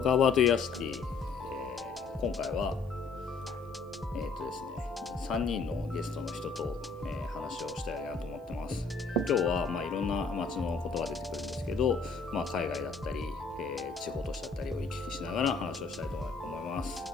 トークアバートユアシティ、えー今回はえっ、とですね3人のゲストの人と、えー話をしたいなと思ってます。今日はまあいろんな街のことが出てくるんですけど、まあ、海外だったり、えー地方都市だったりを行き来しながら話をしたいと思います。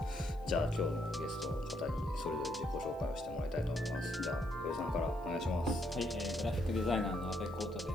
じゃあ今日のゲストの方にそれぞれ自己紹介をしてもらいたいと思います。じゃあ上さんからお願いします。はい、えーグラフィックデザイナーの阿部浩太です。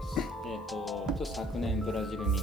えっ、と、ちょっと昨年ブラジルに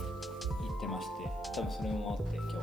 ってまして、多分それもあって今日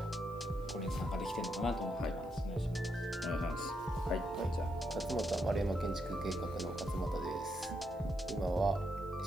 これに参加できてるのかなと思ってます。お願いします。お願いしますはい、じゃあ勝俣丸山建築計画の勝俣です今は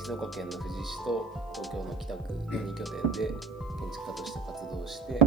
静岡県の富士市と東京の北区の2拠点で建築家として活動してい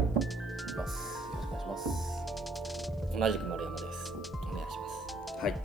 ますよろしくお願いします同じく丸山です。お願いします。はい、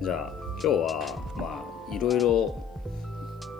じゃあ今日はまあいろいろ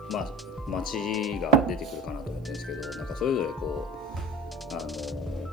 まあ街が出てくるかなと思ってるんですけどなんかそれぞれこうあの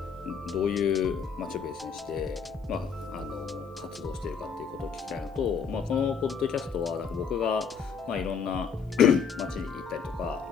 どういう街をベースにして、まあ、あの活動してるかっていうことを聞きたいのと、まあ、このポッドキャストはなんか僕が、まあ、いろんな 街に行ったりとか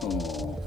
その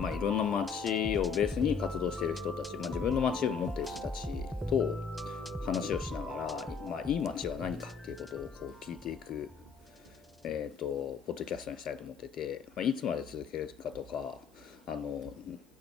まあ、いろんな街をベースに活動している人たち、まあ、自分の街を持っている人たちと話をしながら、まあ、いい街は何かっていうことをこう聞いていく、えー、とポッドキャストにしたいと思ってて、まあ、いつまで続けるかとかあの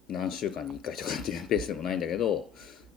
何週間に1回とかっていう ペースでもないんだけど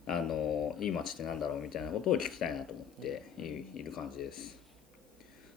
あのいい街ってなんだろうみたいなことを聞きたいなと思っていいる感じです。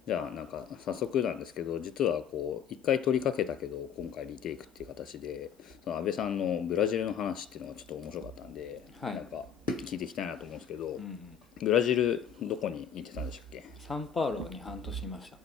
じゃあなんか早速なんですけど実はこう一回取りかけたけど今回リテイクっていう形でその安倍さんのブラジルの話っていうのがちょっと面白かったんで、はいなんか聞いていきたいなと思うんですけど、うんうん、ブラジルどこに行ってたんでしたっけ？サンパウロに半年いました。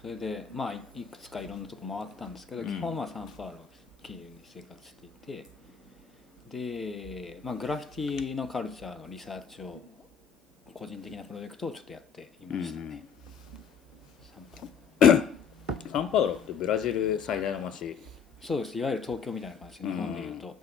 それでまあいいくつかいろんなとこ回ってたんですけど、うん。基本はまあサンパウロをキーに生活していて、で、まあグラフィティのカルチャーのリサーチを個人的なプロジェクトをちょっとやっていましたね。サンパウロ。サンパウロってブラジル最大の街。そうです。いわゆる東京みたいな感じ日本でいうと、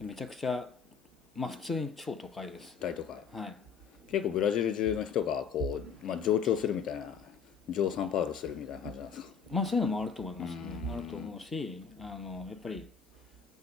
めちゃくちゃまあ普通に超都会です。大都会。はい。結構ブラジル中の人がこう、まあ、上京するみたいな上サンパウロするみたいな感じなんですか？まあそういうのもあると思いますね。うん。あると思うしあのやっぱり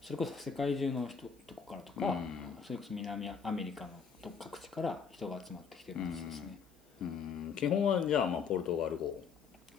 それこそ世界中の人とこからとか、うん。それこそ南アメリカのと各地から人が集まってきてる街ですね、うん。基本はじゃあまあポルトガル語。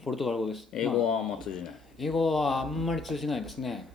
ポルトガル語です。まあ英語はあんま通じない、英語はあんまり通じないですね。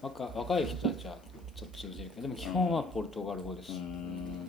若若い人たちはちょっと通じるけどでも基本はポルトガル語です、うん。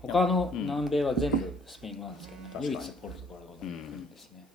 他のうん。南米は全部スペイン語なんですけどね、唯一ポルトガル語の国ですね、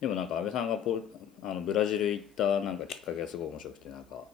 でもなんか安倍さんがポルあのブラジル行ったなんかきっかけがすごい面白くてなんか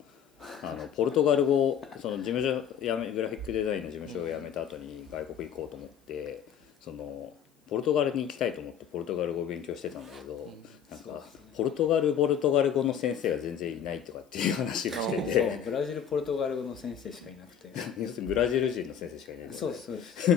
あのポルトガル語その事務所辞めグラフィックデザインの事務所を辞めた後に外国行こうと思ってそのポルトガルに行きたいと思ってポルトガル語を勉強してたんだけどなんかポルトガルポルトガル語の先生が全然いないとかっていう話をしてて。ブラジルポルトガル語の先生しかいなくて。ブラジル人の先生しかいないそうですそうです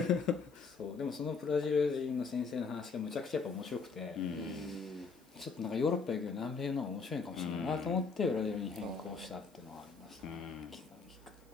そう。でもそのブラジル人の先生の話がむちゃくちゃやっぱ面白くて、うん。ちょっとなんかヨーロッパ行くより南米の方が面白いかもしれないなと思ってブラジルに変更したっていうのはありますね、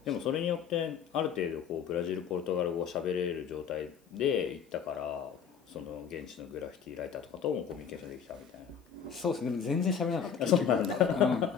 でもそれによってある程度こうブラジルポルトガル語を喋れる状態で行ったからその現地のグラフィティライターとかともコミュニケーションできたみたいなそうですね。でも全然喋れなかった。あそうなんだ。う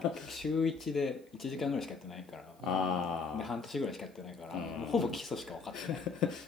ん。週1で1時間ぐらいしかやってないから。あで半年ぐらいしかやってないから、ほぼ基礎しか分かってない。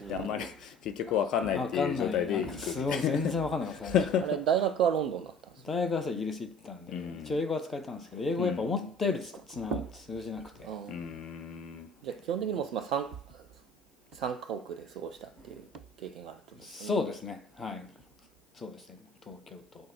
あであんまり結局分かんないっていう状態で行く。すごい全然分かんなかったですあれ大学はロンドンだったんですか？大学はさイギリス行ったんで、うん。一応英語は使えたんですけど英語はやっぱ思ったよりつつな通じなくて、うーん。じゃあ基本的にもうまあ三三カ国で過ごしたっていう経験があるってことですね。そうですね。はい。そうですね。東京と、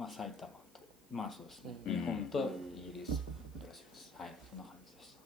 まあ、埼玉とまあそうですね、うん。日本とイギリスブラジルです。はいそんな感じでした。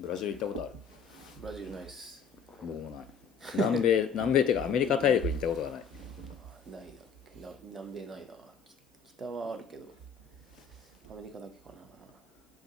ブラジル行ったことある？ブラジルないっす。僕もない。南米 南米っていうかアメリカ大陸に行ったことがない。ないだっけ？な南米ないな。き北はあるけどアメリカだけかな。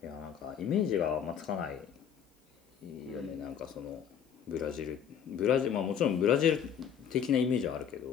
いやなんかイメージがあんまつかないよね、なんかそのブラジル。ブラジルまあもちろんブラジル的なイメージはあるけど、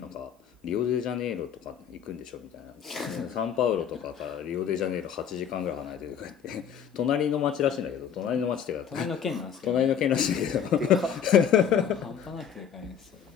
なんかリオデジャネイロとか行くんでしょみたいな。サンパウロとかからリオデジャネイロ8時間ぐらい離れてるとか言って。隣の町らしいんだけど隣の町ってか隣の県なんですけど隣の県らしいけど。半端なくでかいんですよね。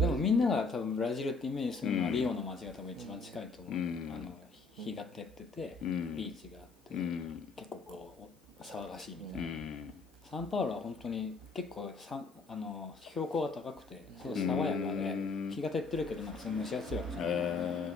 でもみんなが多分ブラジルってイメージするのはうんリオの街が多分一番近いと思う、うん。あの干潟やってて、うん。ビーチがあって、うん。結構こう騒がしいみたういな、んサンパウロは本当に結構さあの標高が高くてすごい爽やかでうん。日が照ってるけどなんか蒸し暑いわけじゃない、え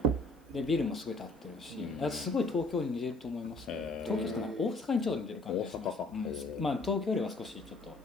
でビルもすごい立ってるし、うん。あすごい東京に似てると思います、へー。東京しかない大阪にちょっと似てる感じがします。大阪か。うん。まあ東京よりは少しちょっと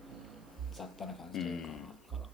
雑多な感じというか,、から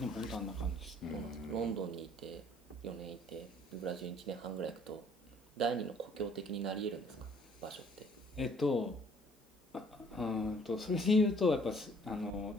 でも本当あんな感じです、うん。ロンドンにいて4年いてブラジルに1年半ぐらい行くと第二の故郷的になり得るんですか？場所って。えっとあうんとそれで言うとやっぱすあの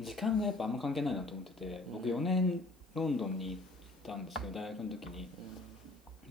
時間がやっぱあんま関係ないなと思ってて僕4年ロンドンに行ったんですけど大学の時に。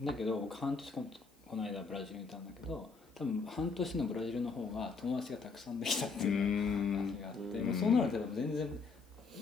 だけど僕半年ここの間ブラジルにいたんだけど多分半年のブラジルの方が友達がたくさんできたってういう話ん。があって、うんもうそうなると全然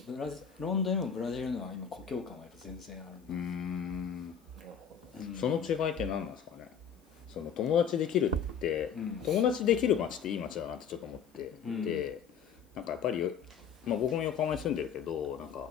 ブラジロンドンよりもブラジルのは今故郷感はやっぱ全然ある、うん。なるほうん。その違いって何なんですか？ねその友達できるって、うん。友達できる街っていい街だなってちょっと思ってうん。て、なんかやっぱりよ、まあ、僕も横浜に住んでるけどなんか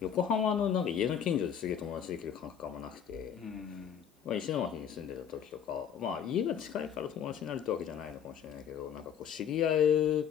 横浜のなんか家の近所ですげえ友達できる感覚あんまなくて、うん。まあ、石巻に住んでた時とか、まあ、家が近いから友達になるってわけじゃないのかもしれないけどなんかこう知り合い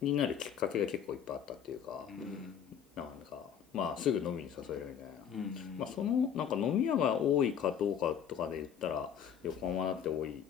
になるきっかけが結構いっぱいあったっていうか、うん。なんかまあすぐ飲みに誘えるみたいな。うんまあ、そのなんか飲み屋が多いかどうかとかで言ったら横浜だって多い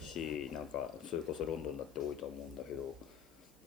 しなんかそれこそロンドンだって多いとは思うんだけど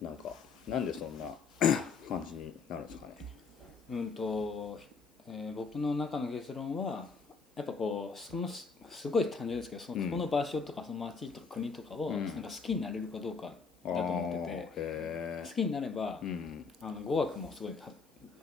なんかなんでそんな 感じになるんですかね？うんと、えー僕の中の結論はやっぱこうそのすすごい単純ですけどそのこの場所とかその町とか国とかをうん。なんか好きになれるかどうかだと思っててへ好きになればーうん。あの語学もすごいは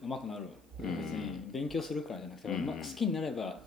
うまくなるうん別に勉強するからじゃなくて、うん。まあ好きになれば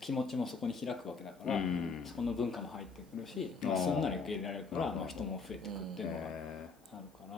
気持ちもそこに開くわけだかうら、ん。そこの文化も入ってくるし、まあ、すんなり受け入れられるからうんまあ、人も増えてくっていうのがへあるから、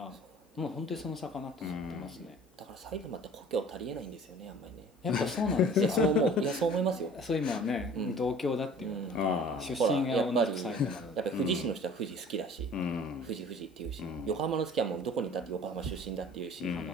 もう本当にその差かなと思ってますね、だから埼玉って故郷足りえないんですよねあんまりね。やっぱそうなんですいよやそう思ういやそう思いますよ。そう今はね、うん。同郷だっていう、うん。あ出身が同じく埼玉やっぱり富士市の人は富士好きだし、うん。富士富士っていうし、うん。横浜の好きはもうどこにいたって横浜出身だっていうし、うん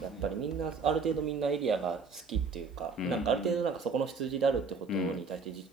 やっぱりみんなある程度みんなエリアが好きっていうか、うん。なんかある程度なんかそこの出自であるってことに対してじ、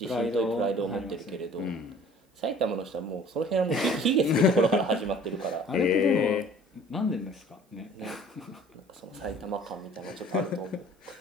自信とプライドを持ってるけれど、うん。埼玉の人はもうその辺はもう卑下するところから始まってるから。あれってでも、へなんでですか？ね。ね、なんかその埼玉感みたいなのがちょっとあると思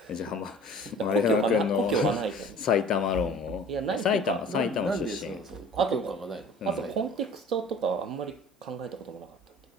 う。じゃあまあ故丸山君の埼玉論を。いやない埼玉埼玉出身。のその故郷感がないの？あとコンテクストとかはあんまり考えたこともなかったってい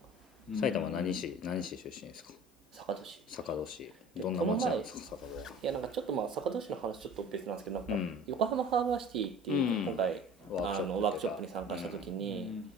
うか。埼玉何市何市出身ですか？坂戸市。坂戸市。どんな町なんですか坂戸は？いやなんかちょっとまあ坂戸市の話ちょっと別なんですけどなんかうん。横浜ハーバーシティっていううん今回ワークショップあのワークショップに参加した時うにん。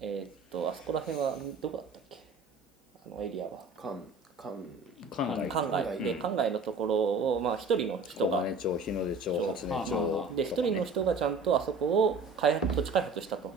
えーっとあそこら辺はどこだったっけ？あのエリアは。関関。関外。関外でうん。関外のところをまあ一人の人が小金町日の出町初音町で一人の人がちゃんとあそこを開発土地開発したと。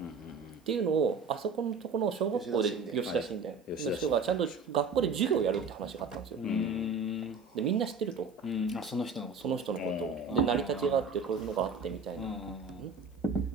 っていうのをあそこのところの小学校で吉吉田神殿はい。の人がちゃんと学校で授業をやるって話があったんですよ、でみんな知ってると。うん。あその人のその人のことうん。をで成り立ちがあってこういうのがあってみたいな、うん。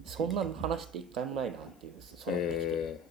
そんな話って一回もないなっていうそのへ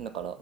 だから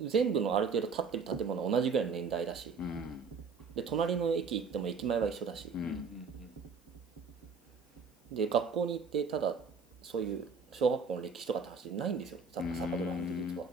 全部のある程度建ってる建物は同じぐらいの年代だし。ーうん。で隣の駅行っても駅前は一緒だし。ううんん。で学校に行ってただそういう小学校の歴史とかって話ないんですよ。坂坂戸なん。て実は。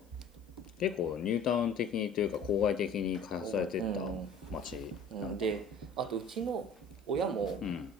結構ニュータウン的にというか郊外的に開発されてったうん。町うん、であとうちの親もうん。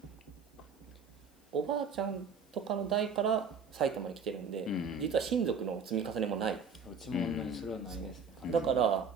おばあちゃんとかの代から埼玉に来てるんで、うん。実は親族の積み重ねもない、うちも同じそれはないですね。だから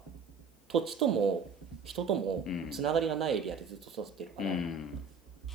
土地とも人ともうん。つながりがないエリアでずっと育ってるかうら、ん。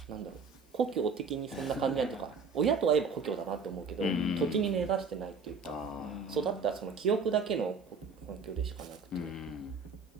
なんだろう故郷的にそんな感じないとか親と会えば故郷だなって思うけど、うん。土地に根ざしてないっていうか、あ育ったその記憶だけの環境でしかなくて、ーうん。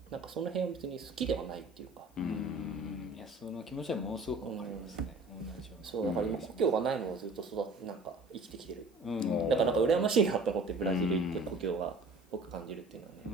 なんかその辺は別に好きではないっていうか。いやその気持ちはものすごくわかりますね。同じよそうだから今故郷がないのをずっと育ってなんか生きてきてる。うん。だからなんか羨ましいなと思ってブラジル行って故郷が僕感じるっていうのはね、うん。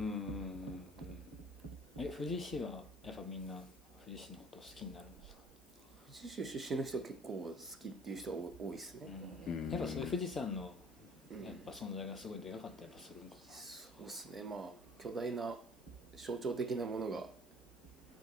うん。え富士市はやっぱみんな富士市のこと好きになるんですか富士市出身の人は結構好きっていう人は多多いですね、うん。やっぱそういう富士山のうん。やっぱ存在がすごいでかかったりやっぱするんですか。そうですね。まあ巨大な象徴的なものが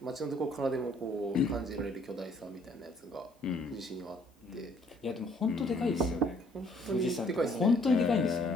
街のどこからでもこう感じられる巨大さみたいなやつがうん。富士市にはあって、いやでも本当でかいですよね、本当に富士山でかいですね。本当にでかいんですよね、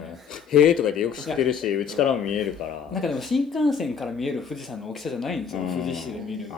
えー。へえとか言ってよく知ってるしうちからも見えるから。なんかでも新幹線から見える富士山の大きさじゃないんですよ、うん。富士市で見る。そ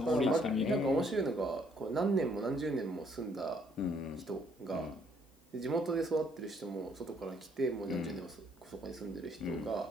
の降りて見る。なんか面白いのがこう何年も何十年も住んだうん人が、うん。で地元で育ってる人も外から来てもう何十年もそ,、そこに住んでる人が、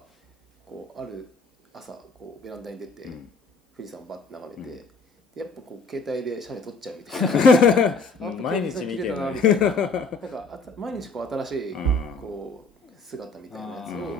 こうある朝こうベランダに出て、うん富士山をバッて眺めて、でやっぱこう携帯で写メ撮っちゃうみたいな。あ毎日見てるなみたいななんかあた毎日こう新しいうん。こう姿みたいなやつをうん。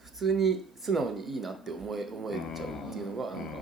普通に素直にいいなって思え思えちゃうっていうのがなんか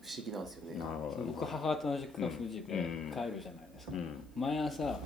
不思議なんですよね。僕母方の実家が富士でうん。帰るじゃないですか、うん。毎朝う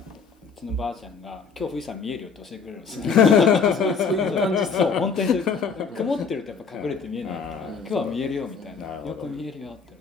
ちのばあちゃんが「今日富士山見えるよ」って教えてくれるんですよそういう感じ。そう本当に曇ってるとやっぱ隠れて見えない。からうん。今日は見えるよみたいな。よく見えるよって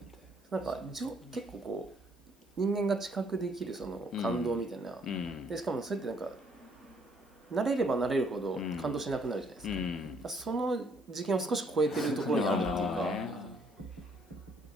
言わなんかじょ結構こう人間が知覚できるその感動みたいな、うん。でしかもそれってなんか慣れれば慣れるほどうん。感動しなくなるじゃないですか、うん。その次元を少し超えてるところにあるっていうか。ね。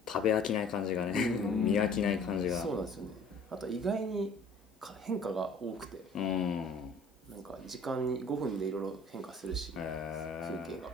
食べ飽きない感じがね。うん。見飽きない感じが。そうなんですよね。あと意外にか変化が多くて。うん。なんか時間に5分でいろいろ変化するし、え風景が。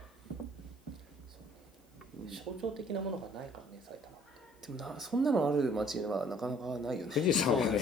象徴的なものがないからね埼玉って。でもなそんなのある街はなかなかないよね。富士山はね。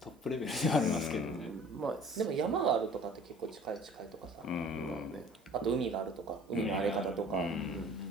トップレベルではありますけどね。まあでも山があるとかって結構近い近いとかさ、うまあんね。あと海があるとか海の荒れ方とか、うん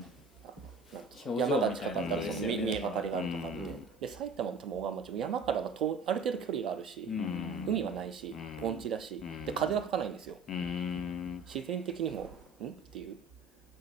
山が近かったらそう見見えがかりがあるとかって、うん。で埼玉も多分小川町も山からは遠ある程度距離があるし、うん。海はないしうん。盆地だし、うん。で風は吹かないんですよ。うん。自然的にもん？っていう。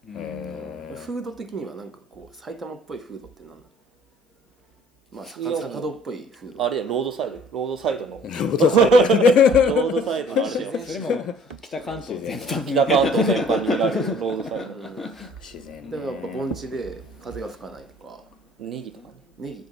フー。ド的にはなんかこう埼玉っぽいフードって何なのまあ坂坂戸っぽいフードあれだよロードサイド。ロードサイドの。ロードサイド。ロードサイドのあれだよそれも北関東全般。北関東全般に見られるロードサイド。自然ね。でもやっぱ盆地で風が吹かないとか。ネギとかね。ネギ。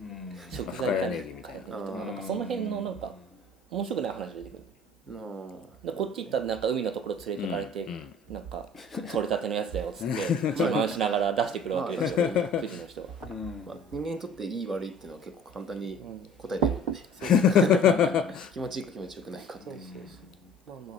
うん。食深谷ネギみたいな。深谷ネギとその辺のなんか面白くない話出てくる。のでこっち行ったらなんか海のところ連れてかれて、うん。なんか取れたてのやつだよっつって自慢しながら出してくるわけですよ 富士の人は。うん。まあ、人間にとっていい悪いっていうのは結構簡単にうん。答えてるもんね。気持ちいいか気持ちよくないかってそう。そうそうまあまあ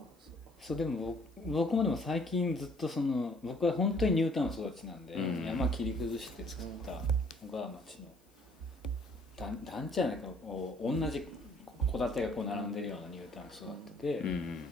そう。でも僕僕もでも最近ずっとその僕は本当にニュータウン育ちなんで、うん。山切り崩して作った小川町の団団地じゃないかこう同じ戸建てがこう並んでるようなニュータウン育ってて、うん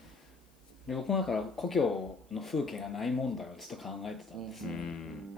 で僕もだから故郷の風景がない問題をずっと考えてたんですよ、うん。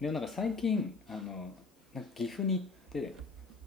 でもなんか最近あのなんか岐阜に行って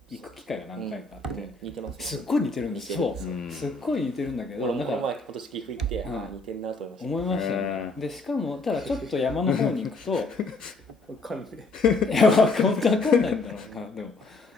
行く機会が何回かあって、似てますすっごい似てるんですよ。すっごい似てるんだけど俺もなんかこの前今年岐阜行って、似てんなと思いました。思いましたよね。へ、でしかもただちょっと山の方に行くと わかんないいや本当わかんないんだろうなでも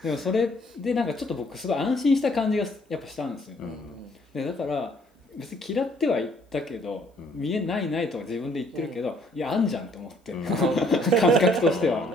でもそれでなんかちょっと僕すごい安心した感じがやっぱしたんですよ、うん。でだから別に嫌ってはいったけど、うん。見えないないとか自分で言ってるけど、いやあんじゃんって思って、うん。感覚としては。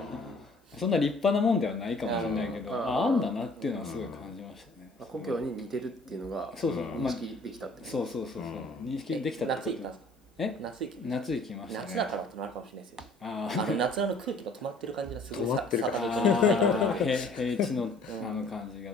そんな立派なもんではないかもしれないけど、うんああんだなっていうのはすごい感じましたね、まあ故郷に似てるっていうのがそうそう、うんまあ認識できたってそうそうそうそう、うん。認識できたって夏行ったんです？かえ？夏行き夏行きましたね。夏だからってのあるかもしれないですよ。ああの夏の空気が止まってる感じがすごい止まってるさ感じ平地のあの感じが。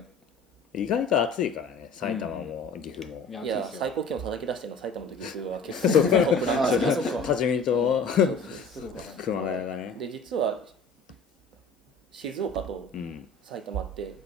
意外と暑いからね埼玉も岐阜も。いや最高気温叩き出してるの埼玉と岐阜は結構。トップなんあですよあそっか多治見と熊谷がねで実は静岡とうん埼玉って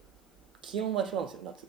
気温は一緒なんですよ夏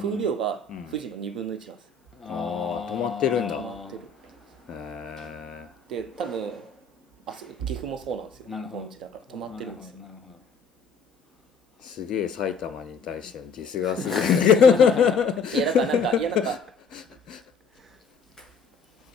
風量がうん富士の2分の1なんですよあー止まってるんだあーてるへで多分あそ岐阜もそうなんですよ。なるほど盆地だから。止まってるんですよ。すげえ埼玉に対してのディスがする いやだからなんかいやなんかだか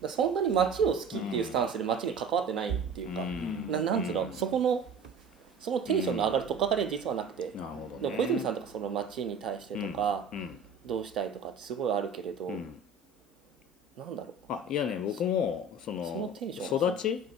らそんなに街を好きっていうスタンスで街に関わってないっていうか、うん。ななんつうの、うん。そこのそのテンションの上がるとっかかりは実はなくて、なるほどね。でも小泉さんとかその街に対してとか、うん。どうしたいとかってすごいあるけれど、うんなんだろあいやね僕もそその育ち？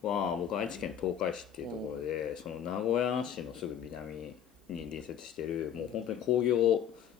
は僕愛知県東海市っていうところで、その名古屋市のすぐ南に隣接してるもう本当に工業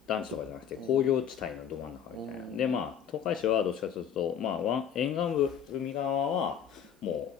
団地とかじゃなくて工業地帯のど真ん中みたいな、うん。でまあ東海市はどっちかというと、まあ、湾沿岸部海側はも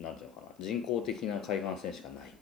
うなんていうのかな人工的な海岸線しかない。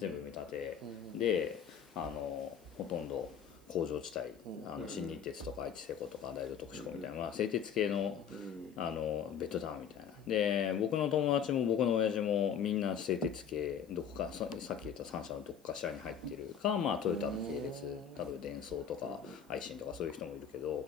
全部埋め立て。うん。であのほとんど工場地帯うん。あの新日鉄とか愛知製鋼とか大同特殊鋼みたいな、まあ、製鉄系のうん。あのベッドタウンみたいな。で僕の友達も僕の親父もみんな製鉄系どこかささっき言った3社のどこかしらに入ってるか、まあ、トヨタの系列例えばデンソーとか愛信とかそういう人もいるけど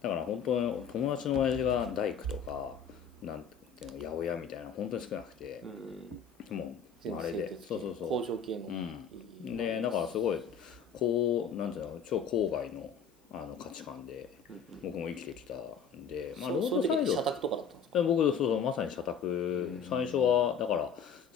だから本当に友達の親父が大工とかなんていうの八百屋みたいな本当に少なくてうん。もうあれでそうそうそう。工場系の、うん、でだからすごいこうなんていうの超郊外のあの価値観で僕も生きてきたんで、まあ、ロそードサイド社宅とかだったんですか？で僕そうそうまさに社宅。最初はだから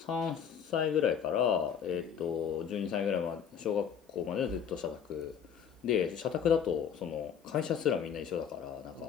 3歳ぐらいから、えー、と12歳ぐらいまで小学校まではずっと社宅で社宅だとその会社すらみんな一緒だからなんか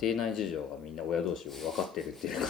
家庭内事情がみんな親同士分かってるっていうか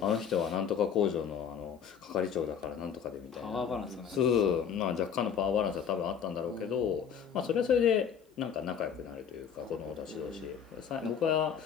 あの人はなんとか工場のあの係長だからなんとかでみたいな。パワーバランスがね。そうまあ若干のパワーバランスは多分あったんだろうけど、まあそれはそれでなんか仲良くなるというか子供たち同士。さ僕は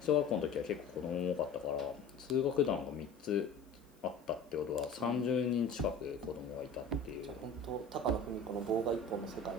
小学校の時は結構子供も多かったから通学団が3つあったってことは30人近く子供がいたっていう。じゃあ本当高野文子の棒が一本の世界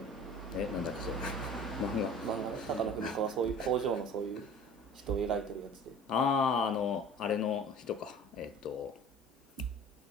えなんだっけそれ。漫画。漫画。高野文子はそういう工場のそういう人を描いてるやつで。あああのあれの人か。えっ、と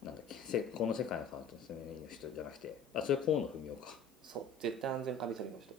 なんだっけ。せこの世界のカートスメの人じゃなくて。あそれ河野文雄か。そう。絶対安全カミソリの人。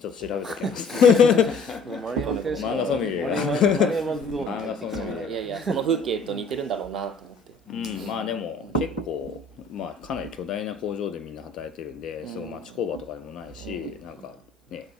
ちょっと調べときます。漫画ソムリエ漫画ソムリエいやいやその風景と似てるんだろうなと。思ってうん、まあでも結構、まあ、かなり巨大な工場でみんな働いてるんで、そう町工場とかでもないし、なんかね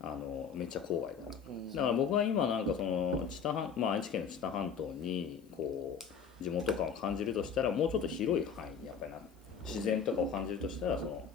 あのめっちゃ郊外だな、うん。だから僕は今なんかその知多半、まあ、愛知県の知多半島にこう地元感を感じるとしたらもうちょっと広い範囲にやっぱりな自然とかを感じるとしたらその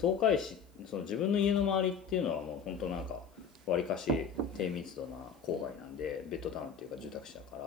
東海市その自分の家の周りっていうのはもう本当なんかわりかし低密度な郊外なんでベッドタウンっていうか住宅地だから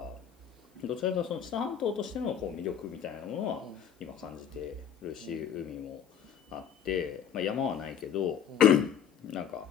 どちらかというとその知多半島としてのこう魅力みたいなものは今感じてるし海もあって、まあ、山はないけど なんか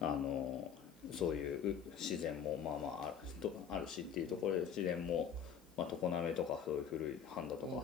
あのそういう自然もまあまああるとあるしっていうところで自然も、まあ、常滑とかそういう古い半田とか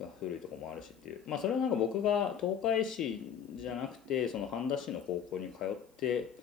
が古いところもあるしっていうまあそれはなんか僕が東海市じゃなくてその半田市の高校に通って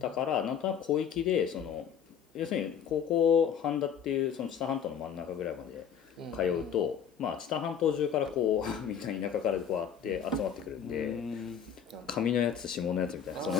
たからなんとなく広域でその要するに高校半田っていうその知多半島の真ん中ぐらいまで通うと、まあ知多半島中からこう みんな田舎からこうやって集まってくるんで。上のやつ下のやつみたいなその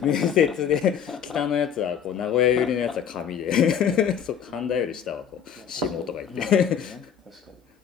面接で北のやつはこう名古屋寄りのやつは上で そう神田より下はこう下とか言って。確かに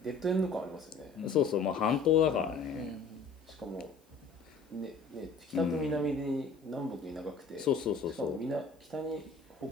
デッドエンド感ありますよね。そうそうまあ半島だからね。しかもねね北と南に南北に長くて、そうそうそうそう。みんな北に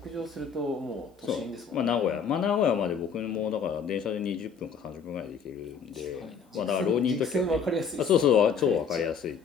北上するともう都心ですもんまあ名古屋。まあ名古屋まで僕もだから電車で20分か30分ぐらいで行けるんでまあだから浪人の時実践分かりやすいあそうそう。超分かりやすい。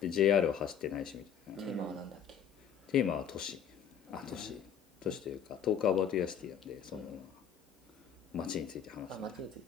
で JR は走ってないしみたいな。テーマは何だっけテーマは都市。あ都市。都市というかトークアバウトユアシティなんでその街について話す。あ間違えて。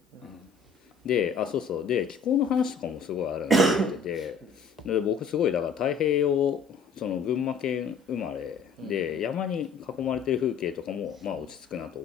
であそうそう。で気候の話とかもすごいあるなと思ってて。で僕すごいだから太平洋その群馬県生まれで、山に囲まれてる風景とかもまあ落ち着くなと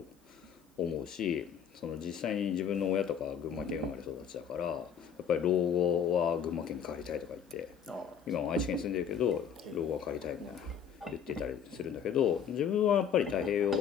思うしその実際に自分の親とか群馬県生まれ育ちだからやっぱり老後は群馬県に帰りたいとか言ってあ今は愛知県に住んでるけど老後は帰りたいみたいな言ってたりするんだけど自分はやっぱり太平洋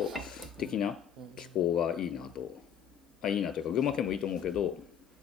的な気候がいいなとあいいなというか群馬県もいいと思うけど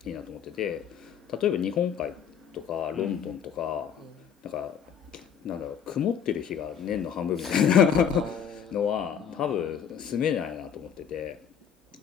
いいなと思ってて例えば日本海とかロンドンとか、なんかなんだろう曇ってる日が年の半分みたいなのは多分住めないなと思ってて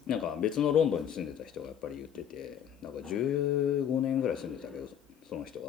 なんか別のロンドンに住んでた人がやっぱり言っててなんか15年ぐらい住んでたけどその人が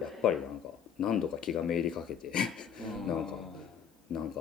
やっぱりなんか何度か気がめいりかけてなんかなんか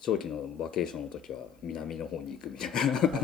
長期のバケーションの時は南の方に行くみたいな。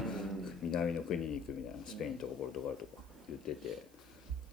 南の国に行くみたいなスペインとかポルトガルとか言ってて。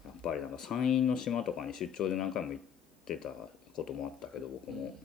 やっぱりなんか山陰の島とかに出張で何回も行ってたこともあったけど僕も。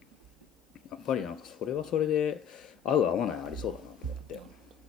やっぱりなんかそれはそれで合う合わないありそうだなと思って。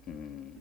うん。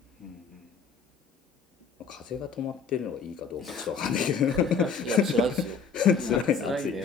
風が止まってるのがいいかどうかちょっと分かんないけど。いや辛いですよ。辛い辛いね。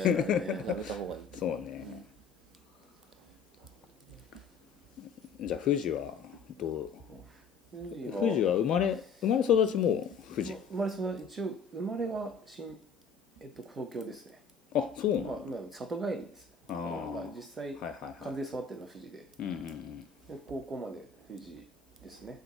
やめた方がいい。そうね。じゃあ富士はどう？富士は生まれ生まれ育ちもう富士生まれその一応生まれは新、えっと、東京ですね、あそうなの？まあまあ、里帰りです。あー。まあ、実際はいはいはい。完全に育ってるのは富士で。うんうんで高校まで富士ですね。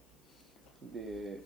で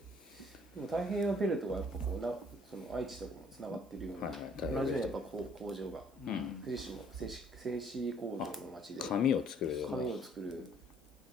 でも太平洋ベルトがやっぱこうなその愛知とかもつながってるように、はいはい。同じように。やっぱこう工場が。うん。うん富士市も製紙製紙工場の町で。紙を作るような。紙を作る。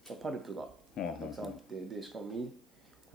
まあパルプがうんうんたくさんあって。でしかもみ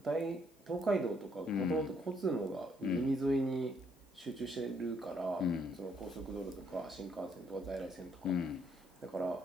大東海道とかもうん。ともと交通網が海沿いに集中してるから、うん。その高速道路とか新幹線とか在来線とか、うん。だから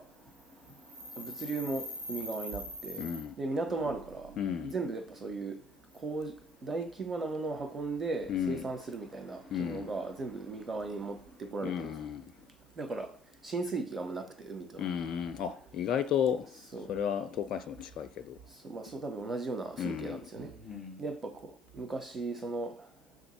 物流も海側になって、うん。で港もあるから、うん。全部やっぱそういう工大規模なものを運んでうん。生産するみたいな機能が全部海側に持ってこらうれてるんですよ、だから浸水域がもうなくて海と、んうん。あ意外とそれは東海市も近いけど。そうまあそう多分同じような風景なんですよね、うん。でやっぱこう昔その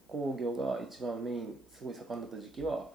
工業が一番メインすごい盛んだった時期は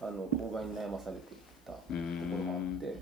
あの公害に悩まされていたところがあって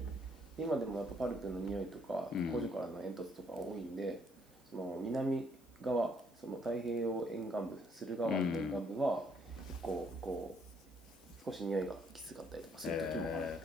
今でもやっぱパルプの匂いとかうん。工場からの煙突とか多いんでその南側その太平洋沿岸部駿河湾の沿岸部はこうこう少し匂いがきつかったりとかする時もある、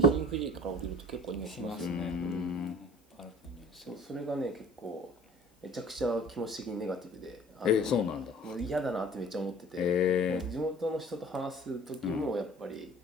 えうん。新富士から降りると結構匂いしますすね。うん。パルプの匂いすそうるそれがね結構めちゃくちゃ気持ち的にネガティブでえそうなんだ。もう嫌だなってめっちゃ思ってて、え地元の人と話す時もやっぱり、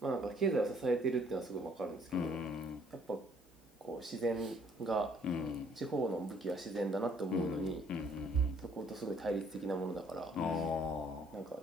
まあなんか経済を支えてるっていうのはすごい分かるんですけうど、んやっぱこう自然がうん。地方の武器は自然だなって思うのに、うんうんそことすごい対立的なものだから、なんか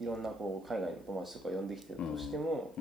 いろんなこう海外の友達とか呼んできてるとしても、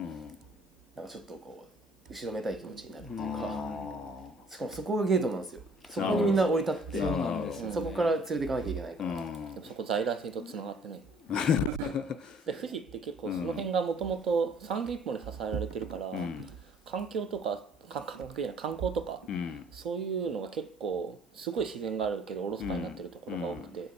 なんかちょっとこう後ろめたい気持ちになるっていうか、あしかもそこがゲートなんですよそこにみんな降り立ってそうなんですよね。そこから連れていかなきゃいけないから、うん。そこ在来線とつながってない。で富士って結構その辺がもともと三途一本で支えられてるから、うん。環境とかか環境じゃない観光とかうん。そういうのが結構すごい自然があるけどおろそかになってるところが多くて、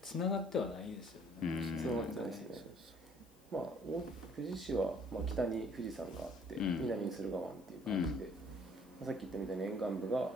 つながってはないですよね。うん。そうなんですね。まあ、大富士市は、まあ、北に富士山があって、うん。南に駿河湾っていう感じで、まあ、さっき言ったみたいに沿岸部が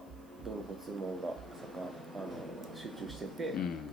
道路交通網が盛んあの集中してて、うん。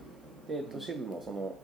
で都市部もその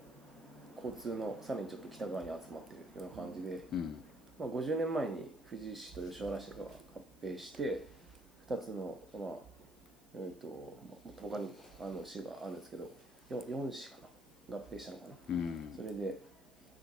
交通のさらにちょっと北側に集まってるような感じで、うん。まあ、50年前に富士市と吉原市が合併して2つの、まあえー、とと他にあの市があるんですけど 4, 4市かな合併したのかな。うん。それで、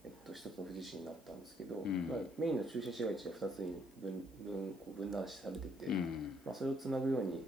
えっと、一つの富士市になったんですけど、うん。まあ、メインの中心市街地が2つに分分こう分断されてて、うん。まあ、それをつなぐように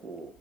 こ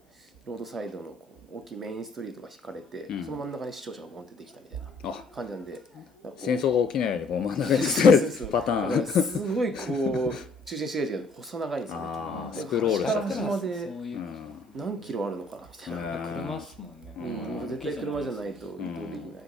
うロードサイドのこう大きいメインストリートが引かれて、うん。その真ん中に視聴者がボンってできたみたいなあ。感じなんで。なんかこう戦争が起きないようにこう真ん中にそうそうそう。パターンすごいこう中心市街地が細長いんですよね。であースクロールした端までそういう。う、ん。何キロあるのかなみたいな、うん車っすもんね、うん。絶対車じゃないと移動できうん。ない、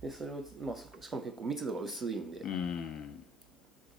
でそれを、まあ、そしかも結構密度が薄いんで、うん。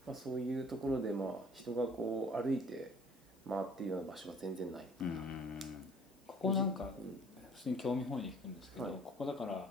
まあ、そういうところでまあ人がこう歩いて回っているような場所は全然ない。うんここなんか普通に興味本位で聞くんですけど、はい。ここだから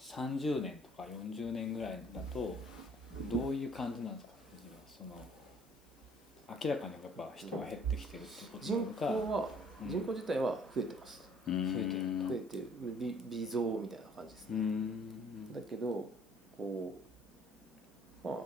30年とか40年ぐらいだとどういう感じなんですか？その明らかにやっぱ人が減ってきてるってことな人のか、口はうん。人口自体は増えてます。うん増えてるん増えてる。微微増みたいな感じですうね。ん。だけどこうまあ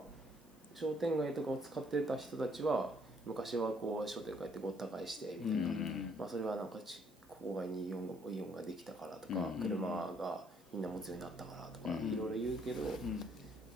商店街とかを使ってた人たちは昔はこう商店街ってごった返してみたいな、うんまあ、それはなんかち郊外にイオンがイオンができたからとか、うん車がみんな持つようになったからとかうんいろいろ言うけど、うん。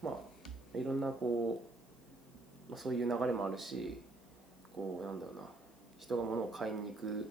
まあいろんなこう、まあ、そういう流れもあるしこうなんだろうな。人が物を買いに行く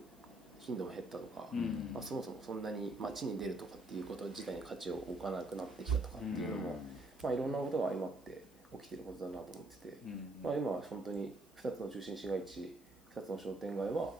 頻度も減ったとか、うん。まあ、そもそもそんなに街に出るとかっていうこと自体に価値を置かなくなってきたとかっていうのも、まあ、いろんなことが相まって起きてることだなと思ってて、うんまあ、今は本当に2つの中心市街地2つの商店街は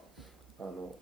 あの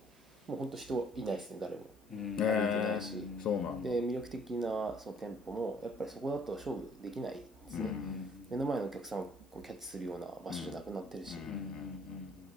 もう本当人いないですね誰も。うん。ねえないし。そうなんだ。で魅力的なその店舗もやっぱりそこだと勝負できないですね。うん目の前のお客さんをこうキャッチするような場所じゃなくなってるし、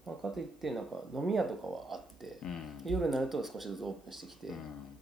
まあ、かといってなんか飲み屋とかはあってうん。夜になると少しずつオープンしてきて、う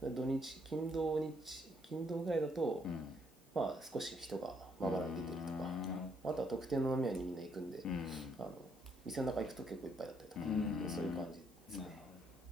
ん。で土日金土日金土ぐらいだと、うん。まあ少し人がまばらに出てるとか、あとは特定の飲み屋にみんな行くんで、うん。あの店の中行くと結構いっぱいだったりとか、うん。そういう感じですね。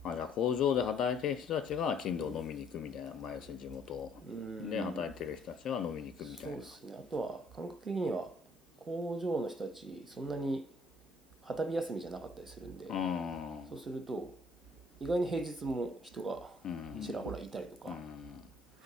あじゃあ工場で働いてる人たちが金土を飲みに行くみたいな、まあ、要するに地元うん。で働いてる人たちが飲みに行くみたいうな。そで。すね。あとは感覚的には工場の人たちそんなに旗日休みじゃなかったりするんで、うん。そうすると意外に平日も人がうん。ちらほらいたりとかうん。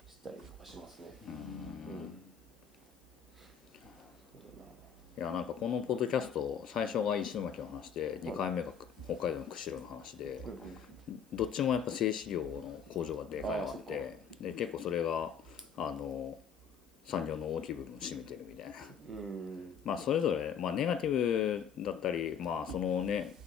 したりとかしますね。うんうんそうだないやなんかこのポッドキャスト最初が石巻の話で2回目が北海道の釧路の話でどっちもやっぱ製紙業の工場がでかいのがあってで結構それがあの産業の大きい部分を占めてるみたいな。うん。まあそれぞれ、まあ、ネガティブだったりまあそのね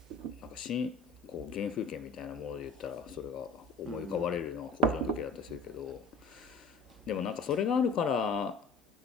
なんか新こう原風景みたいなもので言ったらそれが思い浮かばれるのは工場の時だったりするけどでもなんかそれがあるから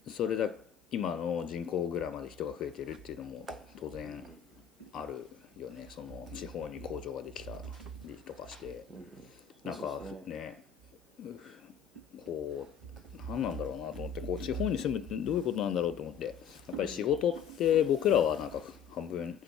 それだ今の人口ぐらいまで人が増えてるっていうのも当然あるよね。その地方に工場ができたりとかして。なんかそうですね。こう何なんだろうなと思って。こう地方に住むってどういうことなんだろうと思って。やっぱり仕事って僕らはなんか半分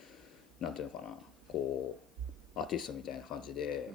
なんていうのかな。こうアーティストみたいな感じで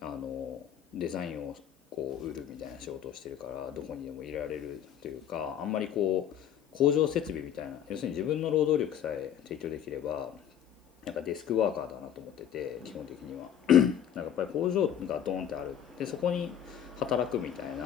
あのデザインをこう売るみたいな仕事をしてるからどこにでもいられるというかあんまりこう工場設備みたいな要するに自分の労働力さえ提供できればなんかデスクワーカーだなと思ってて基本的には。なんかやっぱり工場がドーンってある。でそこに働くみたいな、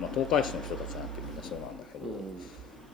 まあ、東海市の人たちなんてみんなそうなんだけど、やっ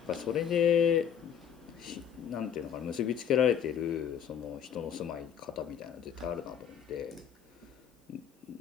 ぱりそれでひなんていうのかな結びつけられてるその人の住まい方みたいなの絶対あるなと思って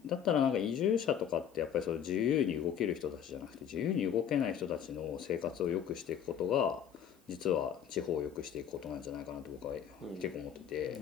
だったらなんか移住者とかってやっぱりその自由に動ける人たちじゃなくて自由に動けない人たちの生活を良くしていくことが実は地方を良くしていくことなんじゃないかなと僕は結構思ってて、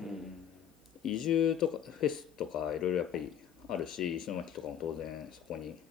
移住とかフェスとかいろいろやっぱりあるし石巻とかも当然そこに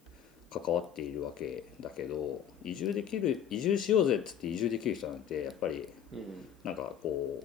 関わっているわけだけど移住できる移住しようぜっつって移住できる人なんてやっぱりうん。なんかこう、お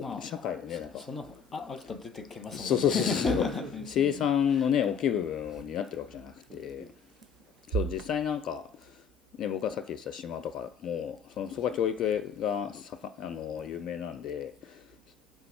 まあ社会でねなんか。そのあ秋田出てきますそうそうそうそう。生産のね大きい部分を担ってるわけじゃなくて。そう実際なんか、ね、僕がさっき言ってた島とかもそのそこは教育があの有名なんで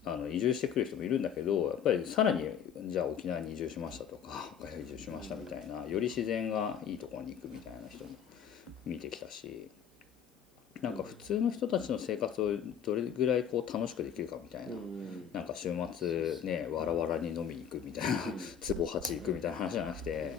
あの移住してくる人もいるんだけどやっぱりさらにじゃあ沖縄に移住しましたとか北海道に移住しましたみたいなより自然がいいところに行くみたいな人も見てきたしなんか普通の人たちの生活をどれぐらいこう楽しくできるかみたいな。うん。なんか週末ねわらわらに飲みに行くみたいな壺八行くみたいな話じゃなくて。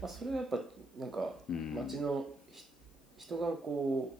まあ、それはやっぱなんかうん。街のひ人がこ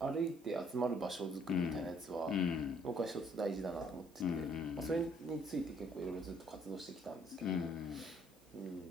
う歩いて集まる場所づくりみたいなやつは、うん。僕は一つ大事だなと思ってて、まあ、それについて結構いろいろずっと活動してきたんですけど、うん。うん。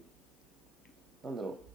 なんだろう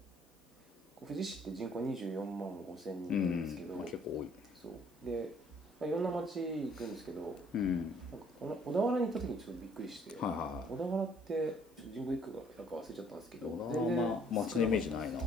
富士市って人口24万5千人ういるんですけど、ん結構多い。そう。で、まあ、いろんな町行くんですけどうん。なんか小田原に行った時にちょっとびっくりして、はいは小田原ってちょっと人口いくらか忘れちゃったんですけいど小田原町のイメージないな。小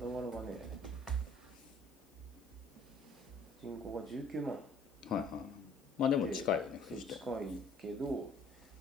田原がね人口が19万。はいはい。まあでも近いよね富士近といけど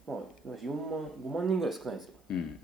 まあ4万5万人ぐらい少ないんですよ。うん。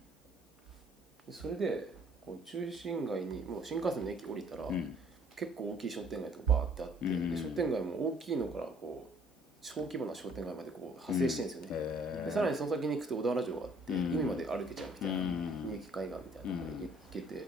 でそれでこう中心街にもう新幹線の駅降りたら、うん。結構大きい商店街とかバーってあって、商店街も大きいのからこう小規模な商店街までこう派生してるんですよね、へでさらにその先に行くと小田原城があって、うん。海まで歩けちゃうみたいな、うん。二駅海岸みたいなところに行けて、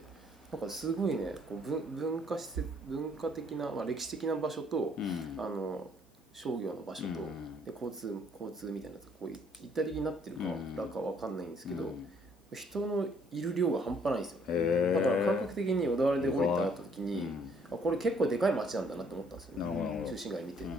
なんかすごいねこう文文化施設文化的な、まあ、歴史的な場所と、うん。あの商業の場所と、うん。で交通交通みたいなやつがこう一体的になってるかうん。なんかわかんないんですけど、うん人のいる量が半端ないんですよへだから感え覚的に小田原で降りた時に、うん。あこれ結構でかい町なんだなって思ったんですよなるほどなるほど。中心街見て、うん。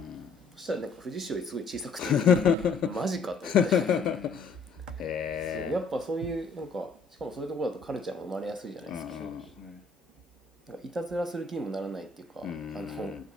そしたらなんか富士市よりすごい小さくて マジかと思って。やっぱそういうなんかしかもそういうところだとカルチャーも生まれやすいじゃないですか,、うんいたずらする気にもならないっていうか、うん。あの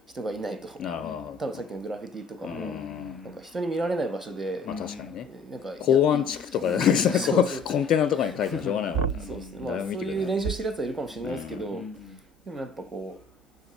人がいないと。多分さっきのグラフィティとかども、うん。なんか人に見られない場所で、まあ確かにね。なんか港湾地区とかじゃなくてさそうそうこうコンテナとかに書いてもしょうがないもんね。そうですね、まあ、誰そういいう練習してるやつはいるかもしれないですけど、うん。でもやっぱこ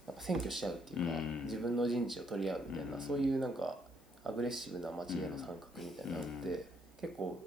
うなんか占拠しちゃうっていうか、うん。自分の陣地を取り合うみたいな、うん。そういうなんかアグレッシブな街への参画みたいなのって、結構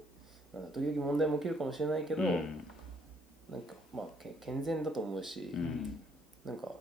なんだ時々問題も起きるかもしれないけど、うんなんかまあけ健全だと思うし、うん。なんか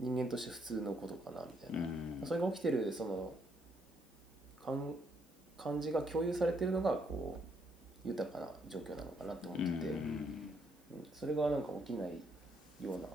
人間として普通のことかなみたいうな、んそれが起きてるその感感じが共有されてるのがこう豊かな状況なのかなって思ってて、うん。うん。それがなんか起きないような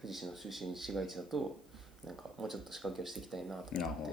富士市の出身市街地だとなんかもうちょっと仕掛けをしていきたいなと思って。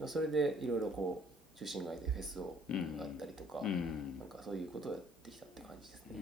うん。それでいろいろこう中心街でフェスをやったりとか、うん。なんかそういうことをやってきたって感じですね、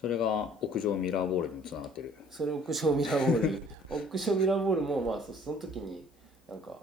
それが屋上ミラーボールにもつながってる。それ屋上ミラーボール 屋上ミラーボールもまあそその時になんか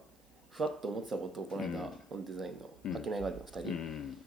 ふわっと思ってたことをこの間、うん。オンデザインのうん。秋内ガーデンの2う人ん。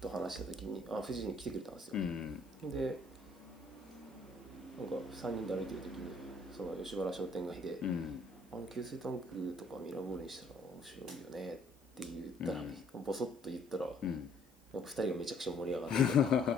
と話した時に、あ富士に来てくれたんですよ、うん。でなんか3人で歩いてる時にその吉原商店街で、うん。あの給水タンクとかミラーボールにしたら面白いよねって言ったら、ボソッと言ったら、うんなんか2人がめちゃくちゃ盛り上がって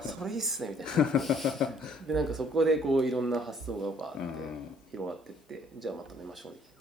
て それいいっすねみたいな。でなんかそこでこういろんな発想がバーってうん。広がってって、じゃあまた寝ましょうみたい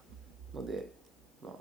なのでまあ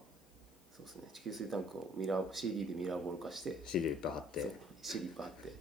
そうですね。給水タンクをミラー CD でミラーボール化してシールいっぱい貼って。CD いっぱいあって。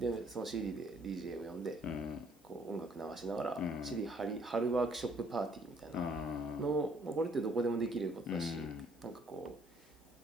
でその CD で DJ を呼んで、うん。こう音楽流しながら、うん。CD 貼り貼るワークショップパーティーみたいなうん。のを、まあ、これってどこでもできることだし、うん。なんかこ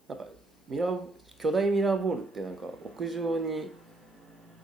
うなんかミラー巨大ミラーボールってなんか屋上に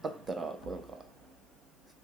あったらこうなんか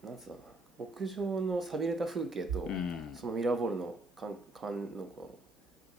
なんつうのかな屋上の寂れた風景と、うん。そのミラーボールの感感のこ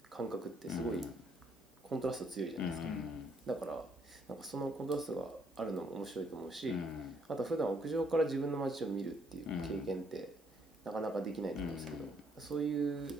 う感覚ってすごいうん。コントラスト強いじゃうないですか、ん。だからなんかそのコントラストがあるのも面白いと思うし、うん。あとは普段屋上から自分の街を見るっていう経験ってなかなかできないと思うんですけど、うん。そういう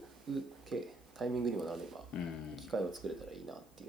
けタイミングにもなればうん。機会を作れたらいいなっていう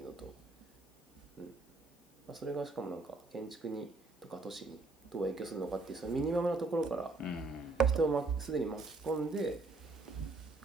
まあ、それがしかもなんか建築にとか都市にどう影響するのかっていうそのミニマムなところからうん。人をますでに巻き込んで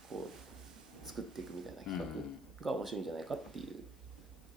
こう作っていくみたいな企画が面白いんじゃないかってい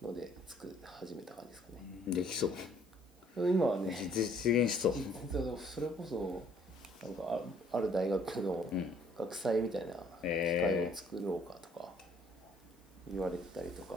うので作り始めた感じですかね。できそう。今はね実現し そう。それこそなんかあある大学のうん。学祭みたいな機会えを作ろうかとか言われてたりとか、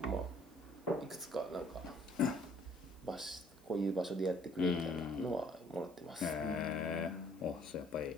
まあいくつかなんか場所こういう場所でやってくれみたいなのはもらってます。ー、えー、おそうやっぱり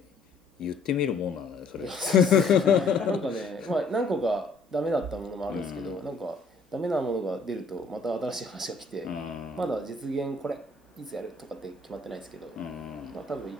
言ってみるもんなんだねそれ。なんかね、まあ、何個かダメだったものもあるんですけど、うん。なんかダメなものが出るとまた新しい話が来て、うん。まだ実現これいつやるとかって決まってないですけど、うん。まあ、多分1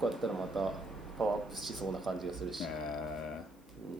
個やったらまたパワーアップしそうな感じがするし、えうんー、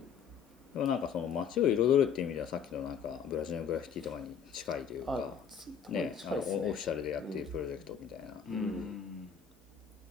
でもなんかその街を彩るっていう意味ではさっきのなんかブラジルのグラフィティとかに近いというあかすね。あのオフィシャルでやっているプロジェクトみたいな。うん。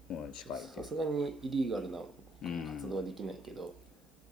ものに近い。さすがにイリーガルなうん活動はできないけど、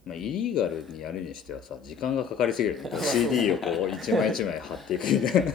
まあ、イリーガルにやるにしてはさ時間がかかりすぎる。CD をこう一枚一枚貼っていくみたいな。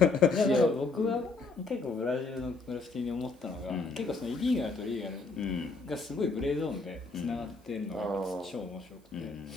僕は結構ブラジルのグラフィティに思ったのが、うん。結構そのイリーガルとリーガルうんがすごいグレーゾーンでつながってるのが超面白くて、うん。で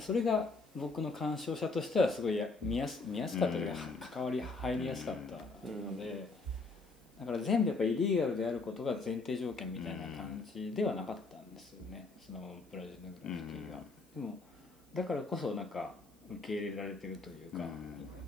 それが僕の鑑賞者としてはすごいや見やす見やすかったというか、うん。関わり入りやすかったので、だから全部やっぱイリーガルであることが前提条件みたいな感じではなかったんですよね、そのブラジルのグラフィティが。でもだからこそなんか受け入れられてるというか、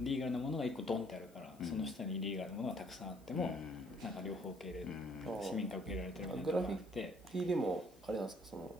リーガルなものが一個ドンってあるから、うん。その下にイリーガルなものがたくさんあっても、なんか両方受け入れる、うん。市民から受け入れられてるみたいなグラフィのがあって。フィーでもあれなんですか？その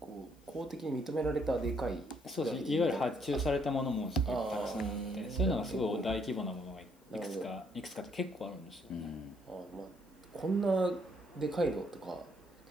こう公的に認められたでかいそうですね。いわゆる発注されたものもすごいたくさんあってそういうのがすごい大規模なものがいくつかいくつかって結構あるんですよ、うん。あ、まあ、こんなでかいのとか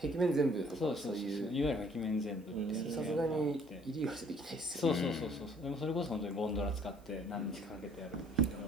壁面全部とかそうそうそうそう。いう。いわゆる壁面全部さすがにイリーガルじゃできないですよね。そうそうそうそう。でもそれこそ本当にゴンドラ使って何日かかけてやるんですけど。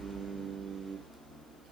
うーん。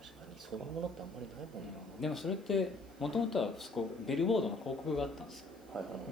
確かにそういうものってあんまりないもんな。でもそれってもともとはそこベルボードの広告があったんですよ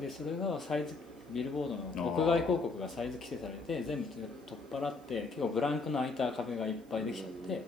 でそれがサイズビルボードの屋外広告がサイズ規制されて全部取っ払って結構ブランクの空いた壁がいっぱいできちゃって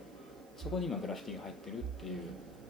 そこに今グラフィティが入ってるっていう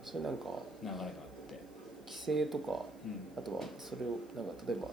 それなんか流れがあって、規制とかうん、あとはそれをなんか例えば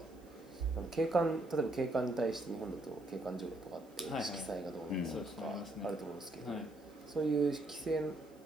景観例えば景観に対して日本だと景観条例とかあって、色彩がどうのとかあると思うんですけど、はい。そういう規制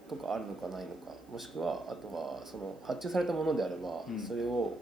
とかあるのかないのかもしくはあとはその発注されたものであれば、うん。それを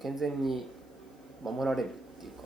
健全に守られるっていうか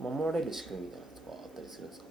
守られる仕組みみたいなのとかあったりするんですか？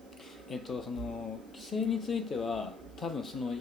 えっとその規制については多分その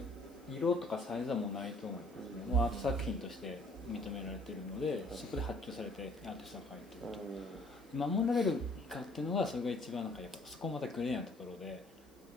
色とかサイズはもうないと思いますね、もうアート作品として認められてるのでそこで発注されてアーティストが書いてると。守られるかっていうのがそれが一番なんかやっぱそこまたグレーなところで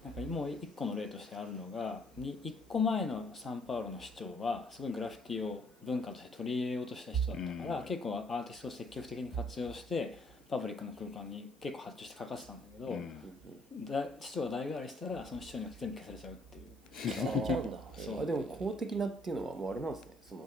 なんかもう一個の例としてあるのがに一個前のサンパウロの市長はすごいグラフィティを文化として取り入れようとした人だったから、うん。結構アーティストを積極的に活用してパブリックの空間に結構発注して書かせたんだけど、うん。だ市長が代替わりしたらその市長によって全部消されちゃうっていう。消されちゃう。んだそう。あでも公的なっていうのはもうあれなんですね。その、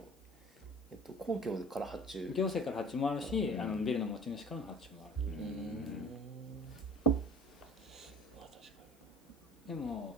えっと、公共から発注。行政から発注もあるし、うん。あのビルの持ち主からの発注もある、うーんまあ確かでも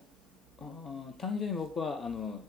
単純に僕はあの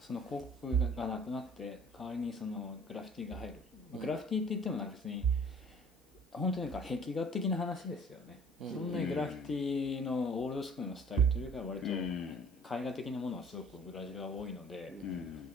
その広告がなくなって代わりにそのグラフィティが入る、うん。グラフィティって言ってもなんか別に本当になんか壁画的な話ですよね、うん。そんなにグラフィティのオールドスクールのスタイルというよりかは割とうん。絵画的なものがすごくブラジルは多いのでうん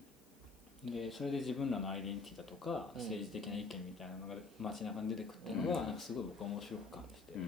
でそれで自分らのアイデンティティだとかうん。政治的な意見みたいなのが街中に出てくるっていうのがなんかすごい僕は面白く感じて、うん。に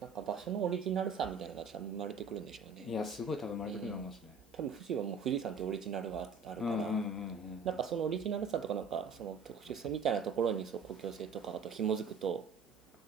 なんか場所のオリジナルさみたいなのが多分生まれてくるんでしょうね。いやすごい多分生まれてくると思いますね。多分富士はもう富士山ってオリジナルがあるから、うんうんうんうん。なんかそのオリジナルさとかなんかその特殊性みたいなところにそう故郷性とかと紐づくと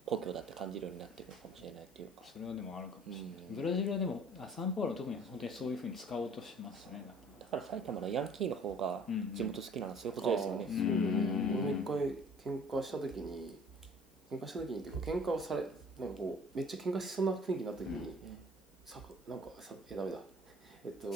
故郷だって感じるようになってくるかもしれないっていうか。それはでもあるかもしれない、うんブラジルはでもあサンパウロは特に本当にそういうふうに使おうとしますね。だから埼玉のヤンキーの方がうん地元好きなのはそういうことですよね、うん俺一回喧嘩した時に喧嘩した時にっていうか喧嘩をされなんかこうめっちゃ喧嘩しそうな雰囲気になった時に、さなんかさえダメだ。えっと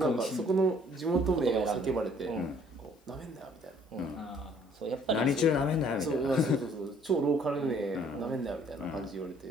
なんかそこの地元名を叫ばれて、うん。こうなめんなよみたいうん。うん。あそうやっぱり何中なめんなよな。そうみたいなそうそうそう。超ローカル名うん。なめんなよみたいな感じ言われて、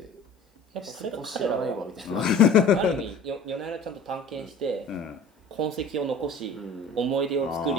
やっぱそれがそこ知らないわみたいな、ある意味よ米原ちゃんと探検してうん痕跡を残しうん。思い出を作り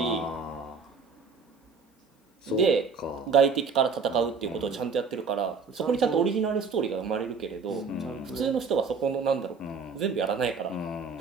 でか。外敵から戦うっていうことをちゃんとやってるからそこにちゃんとオリジナルストーリーが生まれるけれど普通の人はそこのなんだろううん。全部やらないから。うん。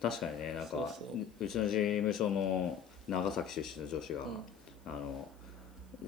確かにねなんかそうちの事務所の長崎出身の女子が、うん。あの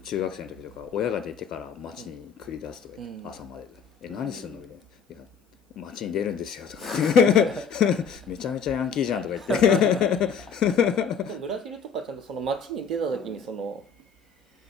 中学生の時とか親が出てから街に繰り出すとか朝まで「え何すんの?」みたいな「いや街に出るんですよ」とか。めちゃめちゃヤンキーじゃん」とか言って。ブラジルとかちゃんとその街に出た時にその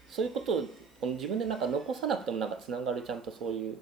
そういうことを自分でなんか残さなくてもなんかつながるちゃんとそういう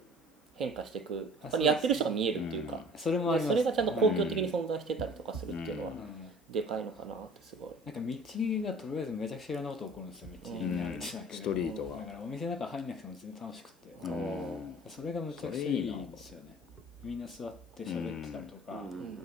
変化していくやっぱりやってる人が見えるっていうか。うん。あそれそれがちゃんと公共的に存在してたりとかするっていうのはうん。でかいのかなってすごい。なんか道がとりあえずめちゃくちゃいろんなこと起こるんですよ道に歩いてただけで。ストリートが。だからお店の中入んなくても全然楽しくて。うん。それがむちゃくちゃいいんですよねみんな座って喋ってたりとか、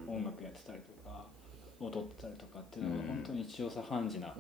うん。音楽やってたりとか踊ってたりとかっていうのがうん。本当に日常茶飯事な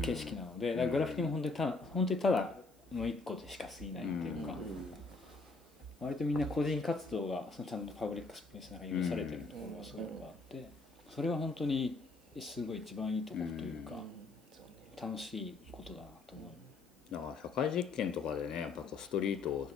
景色なので、だからグラフィティも本当にただ本当にただの一個でしか過ぎないっていうか、割とみんな個人活動がそのちゃんとパブリックスペースなんか許されてるところがすごくあって、それは本当にすごい一番いいところというか、楽しいことだなと思う。だから社会実験とかでねやっぱこうストリートを、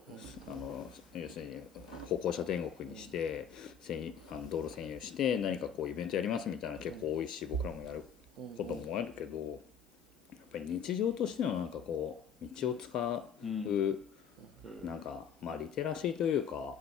あの要するに歩行者天国にして占あの道路占有して何かこうイベントやりますみたいなの結構多いし僕らもやることもあるけどやっぱり日常としてのなんかこう道を使う、うん。なんかまあリテラシーというか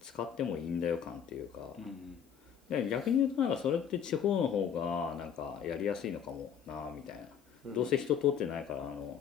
使ってもいいんだよ感っていうか、逆に言うとなんかそれって地方の方がなんかやりやすいのかもなみたいな、どうせ人通ってないからあの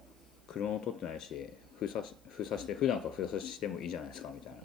車も通ってないし封鎖し封鎖して普段から封鎖してもいいじゃないですかみたいな。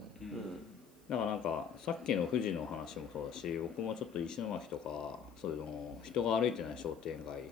だからなんかさっきの富士の話もそうだし僕もちょっと石巻とかそういうの人が歩いてない商店街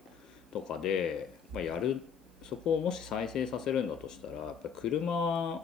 とかで、まあ、やるそこをもし再生させるんだとしたらやっぱり車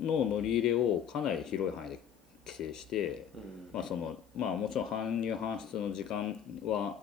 の乗り入れをかなり広い範囲で規制して、まあそのまあ、もちろん搬入搬出の時間は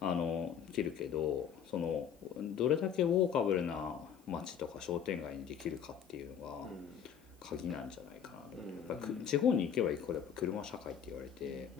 あの切るけどそのどれだけウォーカブルな街とか商店街にできるかっていうのが鍵なんじゃないかなと、やっぱ地方に行けば行くほどやっぱ車社会って言われて、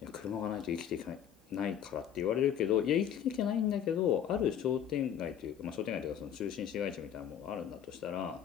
いや車がないと生きていけないないからって言われるけどいや生きていけないんだけどある商店街というか、まあ、商店街というかその中心市街地みたいなものがあるんだとしたらやっ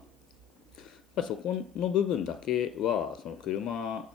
ぱりそこの部分だけはその車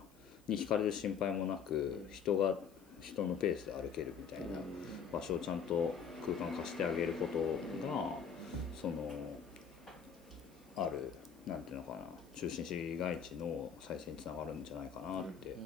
にひかれる心配もなく人が人のペースで歩けるみたいな場所をちゃんと空間化してあげることがそのあるなんていうのかな中心市街地の再生につながるんじゃないかなって、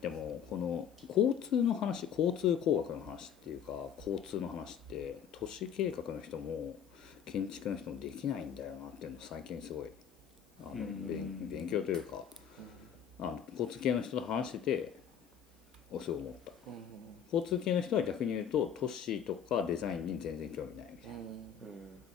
でもこの交通の話交通工学の話っていうか交通の話って都市計画の人も建築の人もできないんだよなっていうのを最近すごいあの、うん勉勉強というかあの交通系の人と話しててすごい思った。うん交通系の人は逆に言うと都市とかデザインに全然興味ないみたいな。うん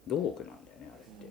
土木なんだよねあれって。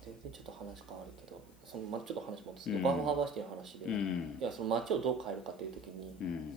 全然ちょっと話変わるけどその、まあ、ちょっと話戻す。と、うん。バームハーバーシティの話で、うん。いやその街をどう変えるかという時にうん。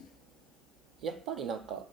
やっぱりなんか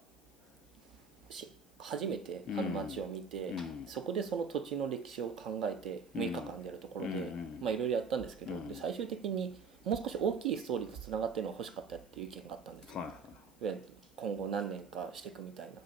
し初めてある街を見て、うん。そこでその土地の歴史を考えて6日間でやるところで、いろいろやったんですけど、うん。で最終的にもう少し大きいストーリーとつながってるのが欲しかったっていう意見があったんですよ。はい今後何年かしていくみたいな。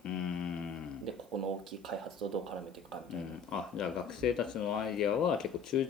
でここの大きい開発とどう絡めていくかみたいな、うん。あじゃあ学生たちのアイディアは結構中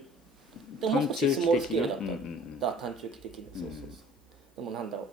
でももう少しスモールスケールだった、うんうんうん。だ短中期的でそうそうそう、でもなんだろ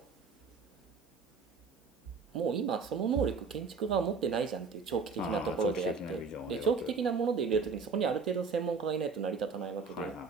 うもう今その能力建築家は持ってないじゃん。っていう長期的なところでやって長期的なもので入れる時にそこにある程度専門家がいないと成り立たないわけで、はいはいはい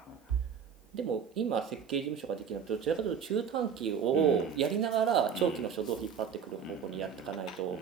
でも今設計事務所ができるのはどちらかというと中短期をやりながら長期の人をどう引っ張ってくる方向にやっていかないと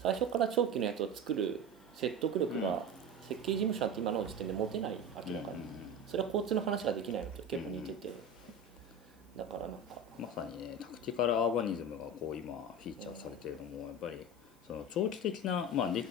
最初から長期のやつを作る説得力が設計事務所なんて今の時点で持てない明らかにそれは交通の話ができないのと結構似ててだからなんか。まさにねタクティカルアーバニズムがこう今フィーチャーされてるのもやっぱりその長期的な、まあ、で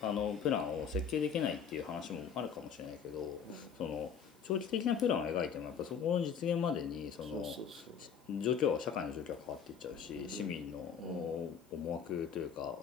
あのプランを設計できないっていう話もあるかもしれないけどその長期的なプランを描いてもやっぱそこの実現までにその状況社会の状況が変わっていっちゃうし市民の思惑というか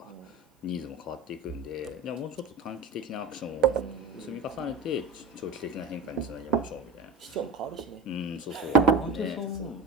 ニーズも変わっていくんでじゃあもうちょっと短期的なアクションを積み重ねて長期的な変化につなげましょうみたいな。市長も変わるしね。うんそうそう。本当にそう思う、ね。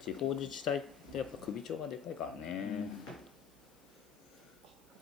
地方自治体ってやっぱ首長がでかいからね、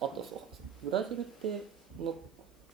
あとそう。ブラジルっての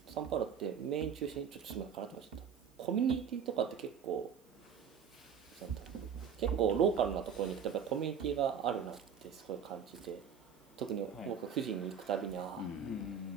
サンパウロってメイン中心ちょっとすみませんからってましたコミュニティとかって結構結構ローカルなところに行くとやっぱりコミュニティがあるなってすごい感じて特に僕富士に行くたびにあーうんうん。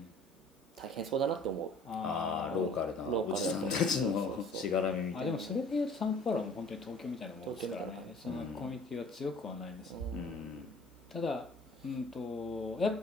大変そうだなって思う。ああローカルな。ローカルなおじさんたちのしがらみみたいなあでもそれでいうとサンパウロも本当に東京みたいなもんですからね。東そのコミュニティは強くはないんです、うん。ただうんとやっ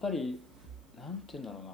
ぱりなんて言うんだろうな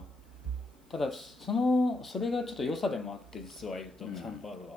ただそのそれがちょっと良さでもあって実は言うと、うん。サンパウロ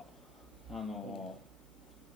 は。あの、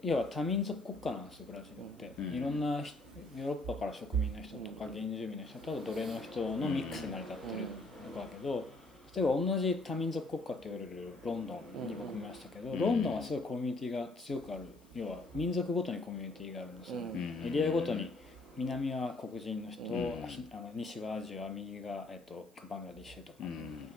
要は多民族国家なんですよブラジルって、うん。いろんなひヨーロッパから植民の人とか原住民の人と奴隷の人のミックスに成り立ってるのだけど例えば同じ多民族国家って言われるロンドンに僕もいましたけど、うん。ロンドンはすごいコミュニティが強くある。要は民族ごとにコミュニティがあるんですよ、うんうん。エリアごとに南は黒人の人、うん。ひあの西はアジア右が、えっと、バングラディッシュとか、うん。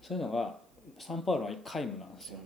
そういうのがサンパウロは皆無なんですよ、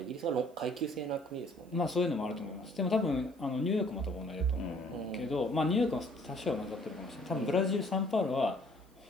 イギリスはろ階級制な国ですもんね。まあそういうのもあると思います。でも多分あのニューヨークも多分同じだと思う、うん。けど、まあ、ニューヨークは多少は混ざってるかもしれない。多分ブラジルサンパウロは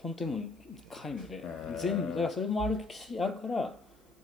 本当にもう皆無で全部だからそれもあるしあるから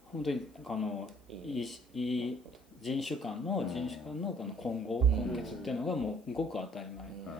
本当にあのいいねいいいい人種間のうん。人種間のあの混合うん。混血っていうのがもうごく当たり前、うん。だ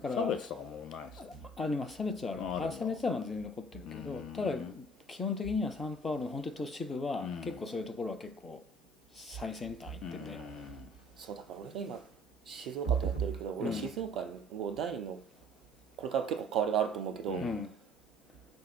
から差別とかもないですよあります。差別はある。あ差別はまあ全然残ってるけど、うん。ただ基本的にはサンパウロの本当に都市部はうん。結構そういうところは結構最先端行ってて、そうだから俺が今静岡とやってるけど俺うん。静岡にもう第二のこれから結構変わりがあると思うけど、ううん。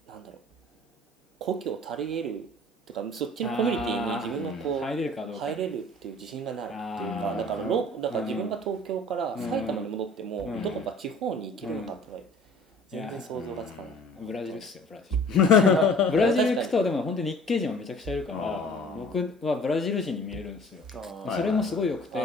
なんだろう。故郷を足り得るとかそっちのコミュニティに自分がこう入れるっていう自信がないっていうかだからロだから自分が東京からうん。埼玉に戻ってもうん。どこか地方に行けるのかってのは全然想像がつかない。ブラジルっすよブラジル。ブラジル行くとでも本当に日系人もめちゃくちゃいるから僕はブラジル人に見えるんですよ。それもすごい良くて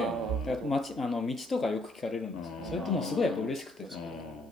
街あの道とかよく聞かれるんですよ。うんそれともすごいやっぱ嬉しくてうん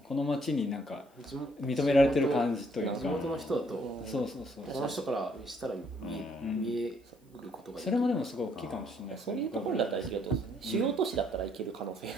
この街になんか地元認められてる感じというか。地元の人だと。ーそうそうそう。この人からしたら見え,、うん。見えることがそれもでもすごい大きいかもしれないですそういうところだったらいけると思うん。ですよね主要都市だったらいける可能性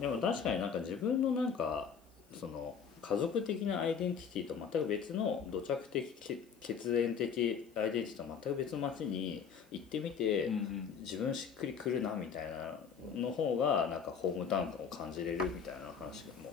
でも確かになんか自分のなんかその家族的なアイデンティティと全く別の土着的け血縁的アイデンティティと全く別の街に行ってみて、うんうん。自分しっくりくるなみたいなの方がなんかホームタウン感を感じれるみたいな話も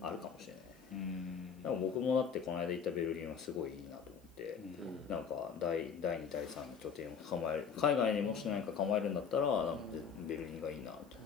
あるかもしれない。うん。でも僕もだってこの間行ったベルリンはすごいいいなと思って、うん。なんか第第2第3の拠点を構える海外にもし何か構えるんだったらなんかベルリンがいいなと、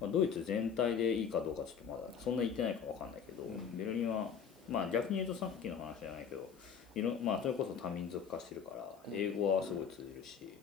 まあ、ドイツ全体でいいかどうかちょっとまだそんな言ってないかわかんないけど、ベルリンはまあ逆に言うとさっきの話じゃないけどいろ、まあ、それこそ多民族化してるから英語はすごい通じるし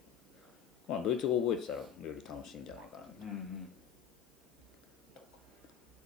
まあ、ドイツ語を覚えてたらより楽しいんじゃないかな。うん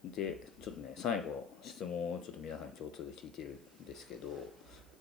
うん。でちょっとね最後質問をちょっと皆さんに共通で聞いてるんですけど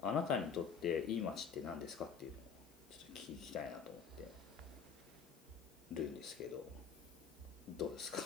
あなたにとっていい街って何ですかっていうのをちょっと聞きたいなと思ってるんですけどどうですか？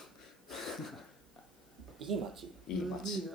いい街？いい街。い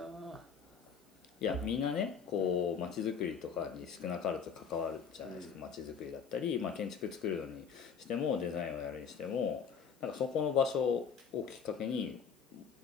やみんなねこう街づくりとかに少なからず関わるじゃないですか。街づくりだったり、まあ、建築作るのにしてもデザインをやるにしても。なんかそこの場所をきっかけに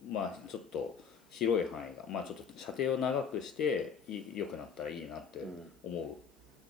まあちょっと広い範囲がまあちょっと射程を長くしてい良くなったらいいなって思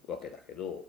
うわけだけど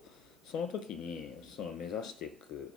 その時にその目指していく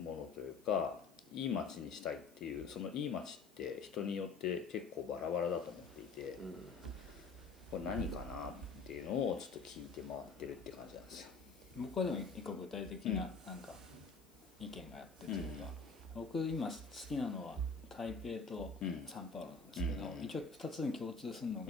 ものというかいい街にしたいっていうそのいい街って人によって結構バラバラだと思っていて。これ何かなっていうのをちょっと聞いて回ってるって感じなんですよ。僕はでも一個具体的ななんか意見があってというか、僕今好きなのは台北とうんサンパウロなんですけど、うん。一応2つに共通するのが、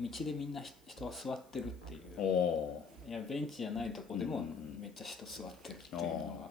道でみんな人は座ってるっていう。いやベンチじゃないとこでもうんめっちゃ人座ってるっていうのが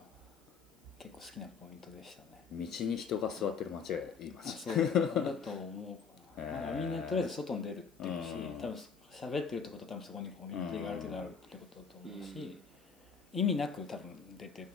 結構好きなポイントでしたね。道に人が座ってる街がいいあ街。そう。だと思うかなんかみんなとりあえず外に出るっていうし、うん。多分喋ってるってことは多分そこにコミュニティがある程度あるってことだと思うし、意味なく多分出て。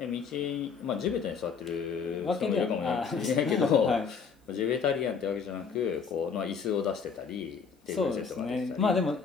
え道まあ地べたに座ってるわけで人もいるかもはしれないけど、はい。ジベタリアンってわけじゃなくこうまあ椅子を出してたりテーブルセッそうですねトが出てたり。まあでも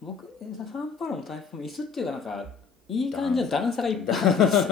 僕サンパウロのタイプも椅子っていうかなんかいい感じの段差がいっぱい。あるんですよ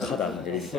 花壇のヘリみたそ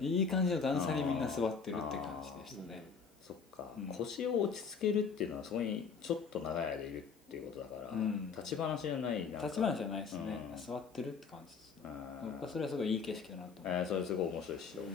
い。いい感じの段差にみんな座ってるって感じでしたね。そっか、うん。腰を落ち着けるっていうのはそこにちょっと長い間いるっていうことだから、うん。立ち話じゃないなんか。立ち話じゃないですね、うん。座ってるって感じです僕はそれはすごいいい景色だなと思えー、それすごい面白いっしょ、うん。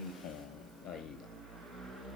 あいいな。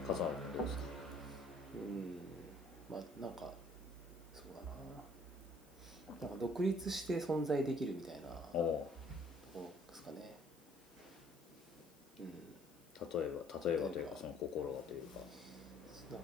笠原君どうですか？うん。まあなんかそうだな。なんか独立して存在できるみたいな。とおですかね。うん。例えば例えばというかその心がというか。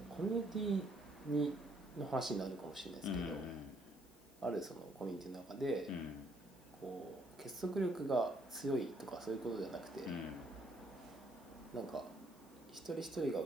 コミュニティにの話になるかもしれないですけど、あるそのコミュニティの中で、うん。うんこう結束力が強いとかそういうことじゃなくて、なんか一人一人が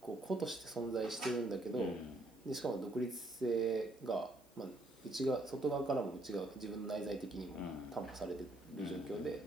こう個として存在してるんだけど、うん。でしかも独立性が、まあ、内側外側からも内側自分の内在的にもうん。担保されてる状況で、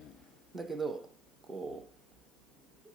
だけどこ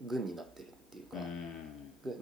う軍になってるっていうか、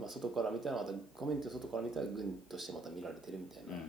まあ、外から見たらまたコミュニティの外から見たら軍としてまた見られてるみたいな,、うん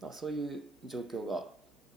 まあ、そういう状況が、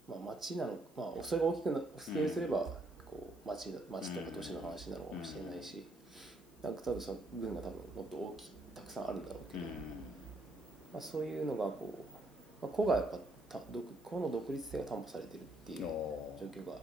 まあ、町なの、まあ、それが大きくなスケールすれば、こう町だ町とか都市の話なのかもしれないし、なんか多分その軍が多分もっと大きいたくさんあるんだろうけど。うん。まあ、そういうのがこう、まあ、個がやっぱた独個の独立性が担保されてるっていうお状況が。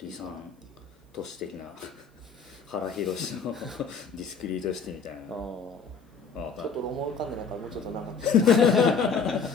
李さん都市的な。原宏の ディスクリートシティみたいな。ああちょっと思い浮かんでないからもうちょっと長くあそうだ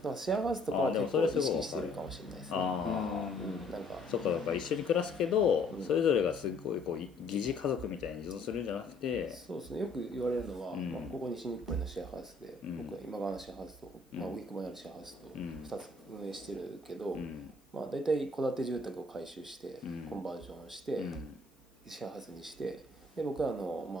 からシェアハウスとかはあでも結構それすごい意識してるかもしれないですね。あうん、なんか。そっかだから一緒に暮らすけど、うん。それぞれがすごいこうい疑似家族みたいに依存するんじゃなくてそうですね。よく言われるのは、うん。まあ、ここ西日暮里のシェアハウスで、うん。僕は今川のシェアハウスと、まあ、うん荻窪にあるシェアハウスとうん。2つ運営してるけど、うん。まあ、大体戸建て住宅を改修して、うん。コンバージョンして、うん。シェアハウスにしてで僕はあの、ま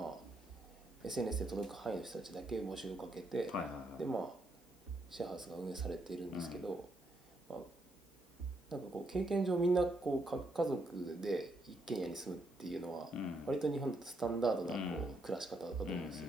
あ、SNS で届く範囲の人たちだけ募集をかけて、はいはいはい。でまあシェアハウスが運営されているんですけど、まあ、なんかこう経験上みんなこう各家族で一軒家に住むっていうのはうん。割と日本だとスタンダードなこう暮らし方だと思うんですよ。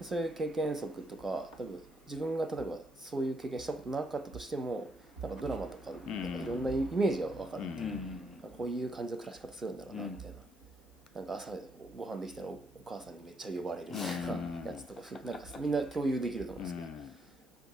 そういう経験則とか多分自分が例えばそういう経験したことなかったとしてもなんかドラマとかうん。なんかいろんなイメージが分かる、うんうんこういう感じの暮らし方するんだろうなうん。みたいな。なんか朝ご飯できたらおお母さんにめっちゃ呼ばれるみたいうんなやつとかふなんかみんな共有できると思うんですけど、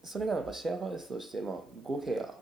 それがなんかシェアハウスとしてまあ5部屋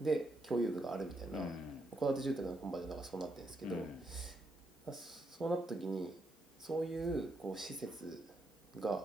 で共有部があるみたいな戸建て住宅のコンバージョンだからそうなってるんですけど、まあそうなった時にそういうこう施設が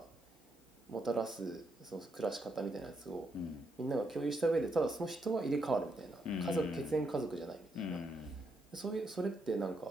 もたらすその暮らし方みたいなやつをうん。みんなが共有した上でただその人は入れ替わるみたいな家族うん血縁家族じゃないみたいな、うん。そういうそれってなんか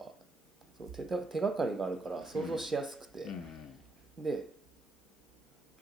そう手が手がかりがあるから想像しやすくて、うん。で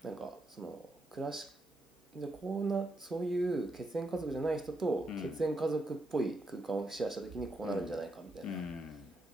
なんかその暮らしじゃあこうなそういう血縁家族じゃない人とうん。血縁家族っぽい空間をシェアした時にこうなるんじゃないかみたいな、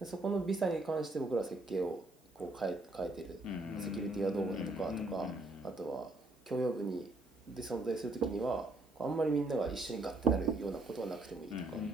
でそこのビザに関して僕ら設計をこう変え変えてる、うん。セキュリティはどうだとかとか、あとは共用部にで存在する時にはあんまりみんなが一緒にガッてなるようなことはなくてもいいとか、うん。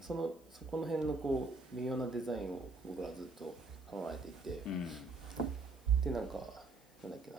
そのそこの辺のこう微妙なデザインを僕らずっと考えていて、うん。でなんかなんだっけな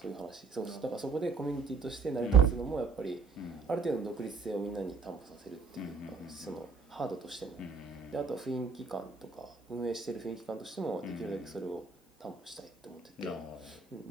そういう話。そうだからそこでコミュニティとして成り立つのもやっぱりうん。ある程度の独立性をみんなに担保させるっていうか、そのハードとしても、うん。であとは雰囲気感とか運営してる雰囲気感としてもできるだけそれを担保したいと思ってて、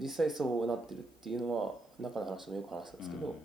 実際そうなってるっていうのは中の話でもよく話したんですけど、ど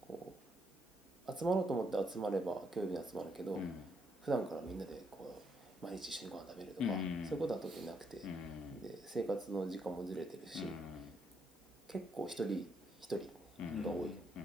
こう集まろうと思って集まれば教育に集まるけど、うん。普段からみんなでこう毎日一緒にご飯食べるとか、うん。そういうことは特になくて、うん。で生活の時間もずれてるし、結構一人一人うん。が多い、うん。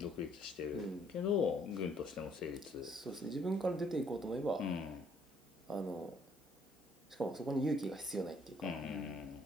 独立してる。うん。けど軍としても成立。そうですね。自分から出ていこうと思えば、うん。あのしかもそこに勇気が必要ないっていうか、うん。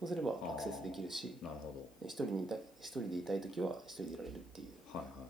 そうすればアクセスできるしなるほど。一人にいた一人でいたい時は一人でいられるっていはいはいは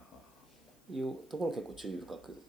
ういうところを結構注意深く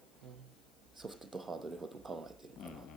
ソフトとハード両方とも考えてるかな。って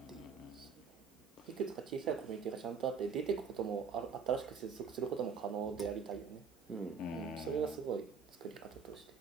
いくつか小さいコミュニティがちゃんとあって出てくこともあ新しく接続することも可能でやりたいよね、うん。いうん。それがすごい作り方として。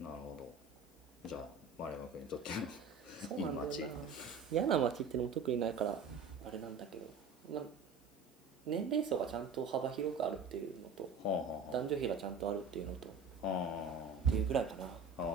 なるほど。じゃあ丸山君にとってのそうなんだよいい街。な嫌な街ってのも特にないからあれなんだけど、まあ、年齢層がちゃんと幅広くあるっていうのとはあはあ男女比がちゃんとあるっていうのとあ。っていうぐらいかな、あ。ああ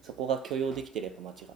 そこが許容できてれば街が。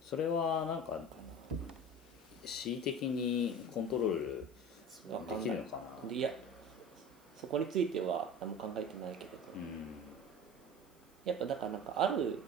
それはなんか恣意的にコントロールできるのかな？い。やそこについては何も考えてないけれど、うん。やっぱだからなんかある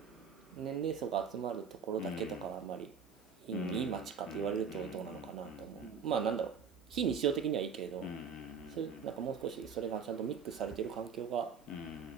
年齢層が集まるところだけとかはあんまりいい,、うん。いい街かと言われるとどうなのかなと思う、まあなんだろう非日常的にはいいけれど、うん。そういうなんかもう少しそれがちゃんとミックスされてる環境がうん。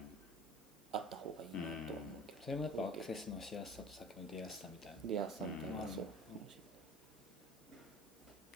あった方がいいなとは思うけど、それもやっぱアクセスのしやすさとさっきの出やすさみたいな。リアさんみたいな、うん。そう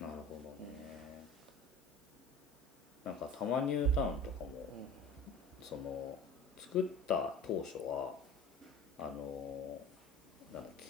なるほどね。なんかタマニュータウンとかもその作った当初はあのなんだっけ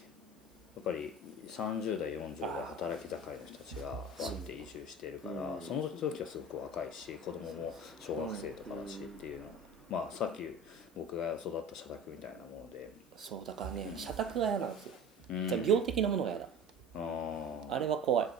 やっぱり30代40代働き盛りの人たちがわって移住してるから、その時はすごく若いし子供も小学生とかだしっていうの、まあさっき僕が育った社宅みたいなもので、そうだからね社宅が嫌なんですよ、うん。じゃあ病的なものが嫌だ。ああれは怖い、あ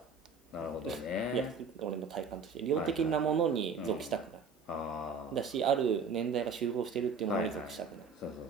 なるほどいやね俺の体感として病的なものに属したくない、ああだしある年代が集合してるっていうものに属したくない、そうそうそ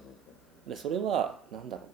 うでそれはなんだろう。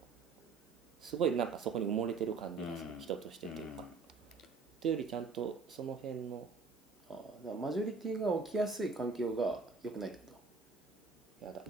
すごいなんかそこに埋もれてる感じがする、うん。人としてっていうか、うん。というよりちゃんとその辺のあー。だからマジョリティが起きやすい環境が良くないってこやだ。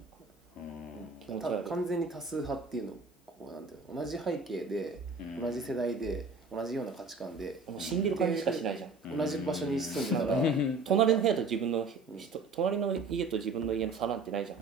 そううん完全に多数派っていうのこうなんていうの？同じ背景で、うん。同じ世代で同じような価値観で、もう死んでる感じしかしないじゃん、うん。同じ場所に住んでたら、隣の部屋と自分の人隣の家と自分の家の差なんてないじゃん、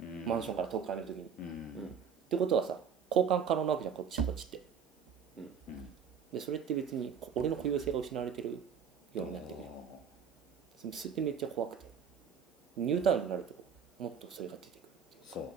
うん。うんマンションから遠くから見るときに、っうん。てことはさ交換可能なわけじゃんこっちこっちって。うん。でそれって別にこ俺の固有性が失われてるようになってる。よそれってめっちゃ怖くて。ニュータウンになるともっとそれが出てくるそう。ね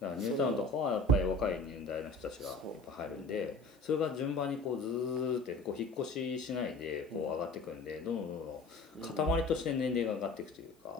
だからニュータウンとかはやっぱり若い年代の人たちが入るんでそれが順番にこうずーってこう引っ越ししないでこう上がっていくんでどんどんどんどん塊として年齢が上がっていくというか、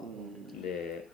で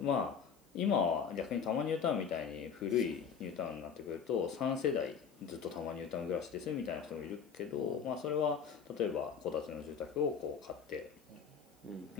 まあ今は逆に多摩ニュータウンみたいに古いニュータウンになってくると3世代ずっと多摩ニュータウン暮らしですみたいな人もいるけど、まあ、それは例えば戸建ての住宅をこう買って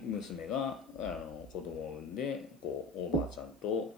娘があの子供を産んでこうおばあちゃんと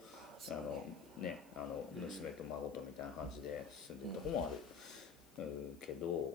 あの、ね、あの娘と孫とみたいな感じで住んでるとこもある、うんけどやっ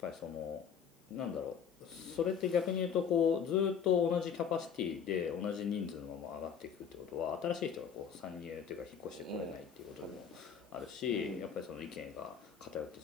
ぱりそのなんだろうそれって逆に言うとこうずっと同じキャパシティで同じ人数のまま上がっていくってことは新しい人がこう参入というか引っ越してこれないっていうこともあるし、やっぱりその意見が偏って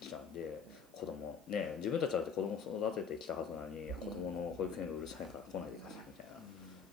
きちゃうんで子供ね自分たちだって子供育ててきたはずなのに子供の保育園がうるさいから来ないでくださいみたいな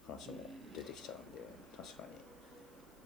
話も出てきちゃうんで確かに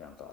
なんか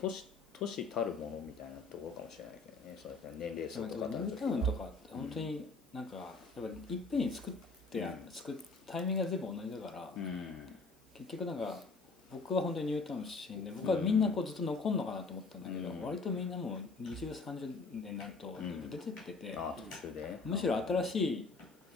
都市都市たるものみたいなところかもしれないけどね。そうやって年齢層とかニュータウンとかって本当になんかやっぱいっぺんに作ってやる作っタイミングが全部同じだからうん。結局なんか僕は本当にニュータウン出身で僕はみんなこうずっと残るのかなと思ったんだけど、うん。割とみんなもう2030年になるとうん。出てって。て、あ途中で。むしろ新しい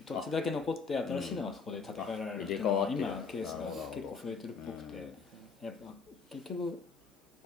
土地だけ残って新しいのがそこで建て替えられるっていうの今ケースが結構増えてるっぽくてやっぱ結局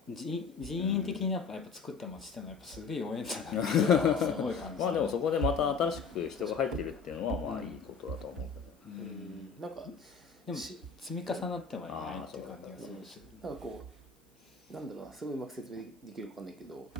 人人員的になんかやっぱ作った街ってのはやっぱすげえ弱いんだなっていうのはすごい感じまあでもそこでまた新しく人が入ってるっていうのはまあいいことだと思うけど。うん。なんかでもし積み重なってはいないっていう感じがする。しなんかこうなんだろうなすごいうまく説明できるかわかんないけど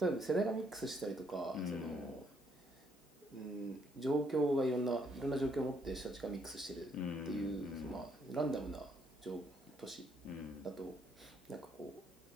例えば世代がミックスしたりとか、うん。そのうん状況がいろんないろんな状況を持ってる人たちがミックスしてるっていう、うん。まあ、ランダムな状都市うん。だとなんかこ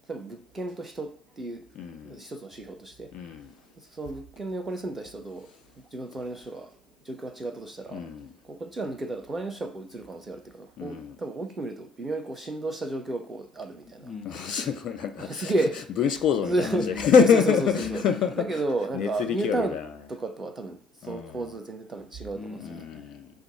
う例えば物件と人っていううん。一つの指標としてうん。その物件の横に住んだ人と自分の隣の人が状況が違ったとしたら、うん。こうこっちが抜けたら隣の人はこう映る可能性があるっていうか、こううん。多分大きく見ると微妙にこう振動した状況がこうあるみたいな、うん。すごいなんかすげえ。分子構造みたいな感じ。だけどなんか熱力ニュータウンとかとは多分その構図は全然多分違うと思うんですよ、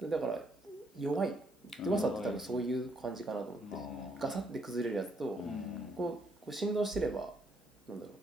うん。だから弱い弱さって多分そういう感じかなと思って、うん。ガサって崩れるやつと、うん。こうこう振動してればなんだろう。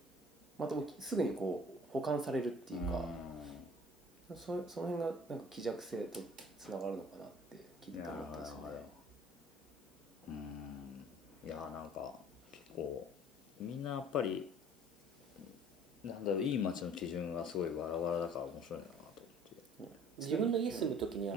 またすぐにこう保管されるっていうか、そその辺がなんか希弱性とつながるのかなって聞いて思ったんですよね。うん。いやなんか結構みんなやっぱりなんだろういい街の基準がすごいバラバラだから面白いな。と自分の家住む時には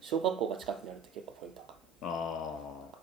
小学校が近くにあるって結構ポイントか。ああ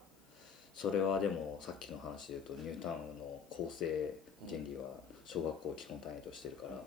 それはでもさっきの話で言うとニュータウンの構成原理は小学校を基本単位としてるから、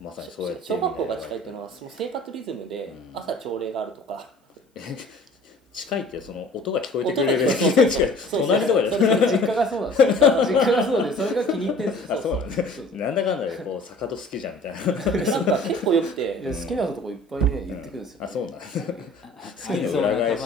まさにそうやって小学校が近いっていうのはその生活リズムでうん朝朝礼があるとか、近いってその音が聞こえてくれる音がそうそうそう。そう隣とかでそうそうそう実家がそうなんです。よ 実家がそうでそれが気に入ってんです。よあそうなんだ。なんだかんだでこう坂戸好きじゃんみたいな。なんか結構よくいてや好きなとこいっぱいね言ってくるんですよ、あそうなんだ。好きの裏返し。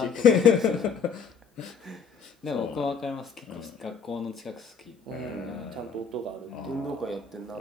でも僕は分かります。結構学校の近く好き。うん。うんちゃんと音がある。運動会やってんな。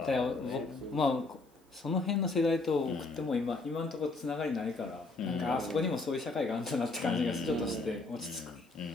まあこその辺の世代と送っても今、今のところつながりないから、うん。なんかあそこにもそういう社会があんだなって感じがちょっとして落ち着く、うん。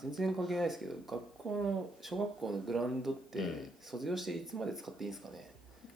全然関係ないですけど学校の小学校のグラウンドってうん。卒業していつまで使っていいんですかね？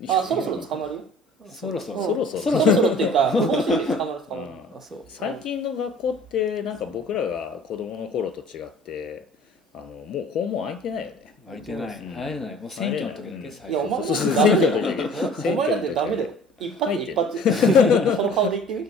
あそろそろ捕まる？よそろそろ。そろそろ。そろそろっていうかもうすぐ捕まる捕まる、あそう。最近の学校ってなんか僕らが子供の頃と違ってあのもう校門開いてないよね空いてない。うん。入れない。もう選挙の時だけ最いやお前だそうそうってダメだよ。選挙の時。選挙の時お前だってダメだよ。一発一発。その顔で言ってみ？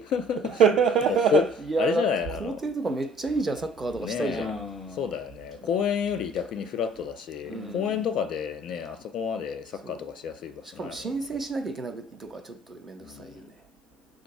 いあれじゃない？の校庭とかめっちゃいいじゃんサッカーとかしたいじゃん、うん。そうだよね。公園より逆にフラットだし、うん。公園とかでねあそこまでサッカーとかしやすい場しかも所ない。申請しなきゃいけないとかちょっと面倒くさいよね。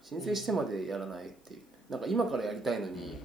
申請してまでやらないっていう。なんか今からやりたいのに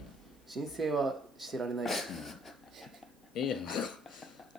申請はしてられない。いいじゃんなん。か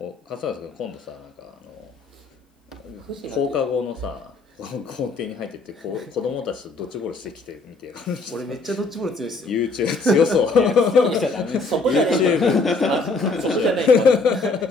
こう勝村君今度さなんかあの放課後のさ校庭に入ってってこう子供たちとドッジボールしてきてみてよ俺めっちゃドッジボール強いっすよ。YouTube 強そう。そこじゃねえ YouTube あそこじゃねえよ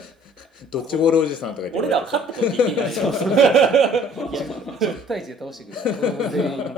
ドッジボールおじさんとか言って俺らは勝ってこって言ってんだよ10対1で倒してくる。全員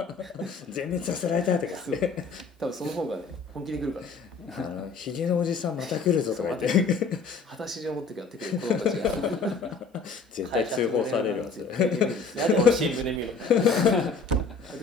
全滅させられたとかって。多分その方がね本気で来るからあのひげのおじさんまた来るぞとか言って。果たし状持ってやってくる子供たちが。絶対通報されるんで俺新聞で見るで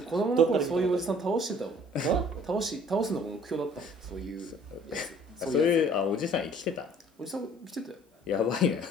子供の頃そういうおじさん倒してたもん。の倒し倒すのが目標だった。そういうそうそういうやいうあおじさん生きてた？つおじさん来てたよやばいね。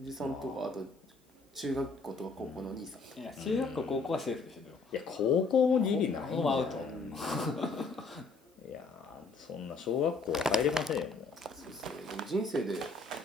おじさんとかあと中学校とか高校のお兄さん。いや中学校高校はセーフでしょでも。いや高校もギリないんだよもうアウト。いやーそんな小学校入れませんよもそうそう。でも人生で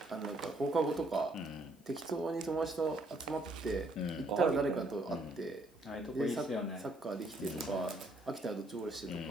あのなんか放課後とか、う、うん。適当に友達と集まって、うん。行ったら誰かと会って、ああいうとこいいでサっすよね。サッカーできてとか、飽きたらドッジボールしてとか、うん。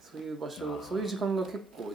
そういう場あ所ー。そういう時間が結構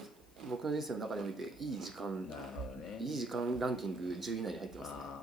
僕の人生の中においていい時間なるほどね。いい時間ランキング10位以内に入ってますね。あ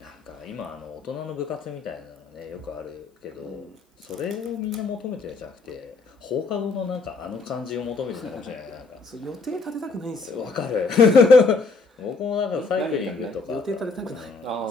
ー。なんか今あの大人の部活みたいなのねよくあるけど、うん。それをみんな求めてるんじゃなくて放課後のなんかあの感じを求めてるかもしれないなんか。そう予定立てたくないんですよ。わかる。僕もなんかサイクリングとか予定立てたくない。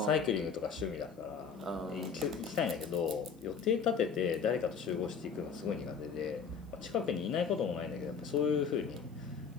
サイクリングとか趣味だからあー。行き行きたいんだけど予定立てて誰かと集合していくのがすごい苦手でまあ近くにいないこともないんだけどやっぱそういうふうに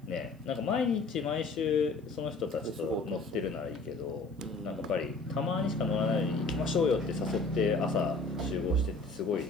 ねなんか毎日毎週その人たちと乗ってるならいいけどうん。なんかやっぱりたまにしか乗らないのに行きましょうよって誘って朝集合してってすごい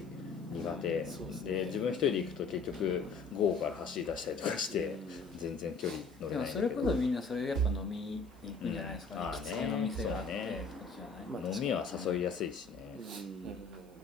苦手。ですね。で自分一人で行くと結局午後から走り出したりとかして全然距離乗れでもそないんだけど。れこそみんなそれやっぱ飲みに行くんじゃないですかね、うん。行きつけの店があってね。飲みは誘いやすいしね。うん。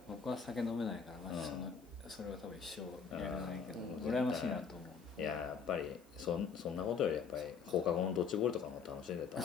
僕は酒飲めないからマジその、うんそれは多分一生やらないけど、うん羨ましいなと思う。いややっぱりそんそんなことよりやっぱり放課後のドッジボールとかも楽しんでた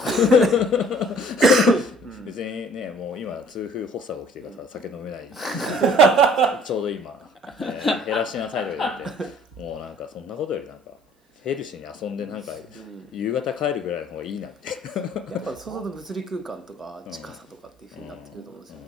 別にねもう今痛風発作が起きてるからさ酒飲めない。ちょうど今、えー減らしなさいとか言ってもうなんかそんなことよりなんかヘルシーに遊んでなんか夕方帰るぐらいの方がいいなって。やっぱそうすると物理空間とか近さとかっていうふうになってくると思うんですよね、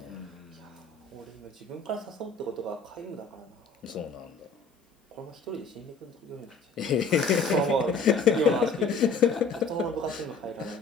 俺今自分から誘うってことが皆無だからなそうなんだ。このまま一人で死んでいくようになっちゃうこのまま今の話聞いて子供の部活にも入らないし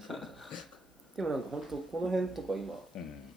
でもなんか本当この辺とか今、うん。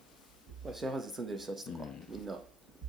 まあ、シェアハウスに住んでる人たちとか、うん。みんな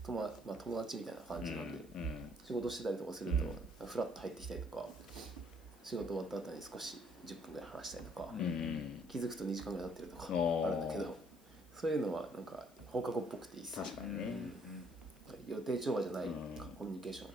友,、まあ、友達みたいな感じなんで、うんうん。仕事してたりとかすると、フラッと入ってきたりとか仕事終わった後に少し10分ぐらい話したりとか、気づくと2時間ぐらい経ってるとかあるんだけどそういうのはなんか放課後っぽくていいっすね。確かにね予定調和じゃないうん。コミュニケーション。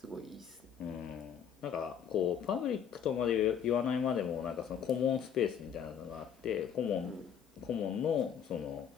すごいいいっすね。うん。なんかこうパブリックとまで言わないまでもなんかそのコモンスペースみたいなのがあってコモン、コモンのその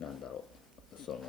なんだろうその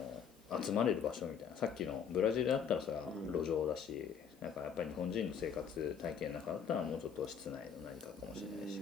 集まれる場所みたいな。さっきのブラジルだったらそれは路上だし、なんかやっぱり日本人の生活体験の中だったらもうちょっと室内の何かかもしれないし、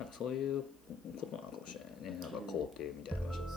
なんかそういうことなのかもしれないね。なんか校庭みたいな場所って。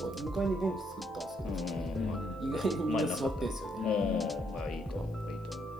なんか向かいにベンチ作ったんですけど、うんまあ、意外にみん。な座ってるんですよね、うん、まあいいと思う。いいと思う。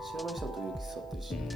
知らない人は時々座ってるし、うん、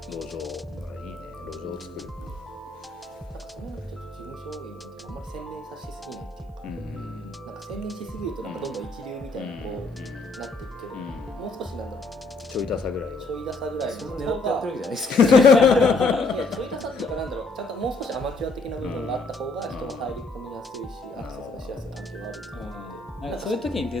路上がいいね。路上を作る。なんかそれはちょっと事務所運営ってあんまり洗練さしすぎないっていうか、うん。なんか洗練しすぎるとなんかどんどん一流みたいなこう、なっていくけど、うん。もう少しなんだろうちょいダサぐらいをちょい出さぐらい。そのんな狙ってやってるわけじゃないですけど。いやちょい出さっていうかなんだろう。ちゃんともう少しアマチュア的な部分があった方が人も入り込みやすいし、アクセスがしやすい環境がある。ってうんなんかそういう時にデ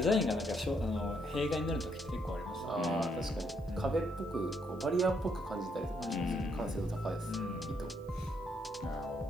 ザインがなんかしょあの弊害になる時って結構ありますよね。ああ確かに。壁っぽくこうバリアっぽく感じたりとかしますうん完成度高いです、うん。いいと。思うなるほど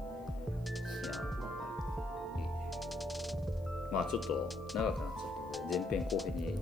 まあちょっと長くなっちゃった。ので前編後編に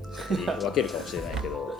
分けるかもしれないけど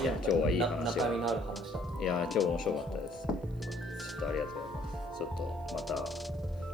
いや今日はいい話中身のある話だいや今日面白かったですちょっとありがとうございますちょっとまた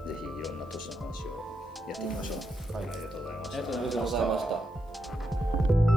ぜひいろんな都市の話をやっていきましょう、はいありがとうございましたありがとうございました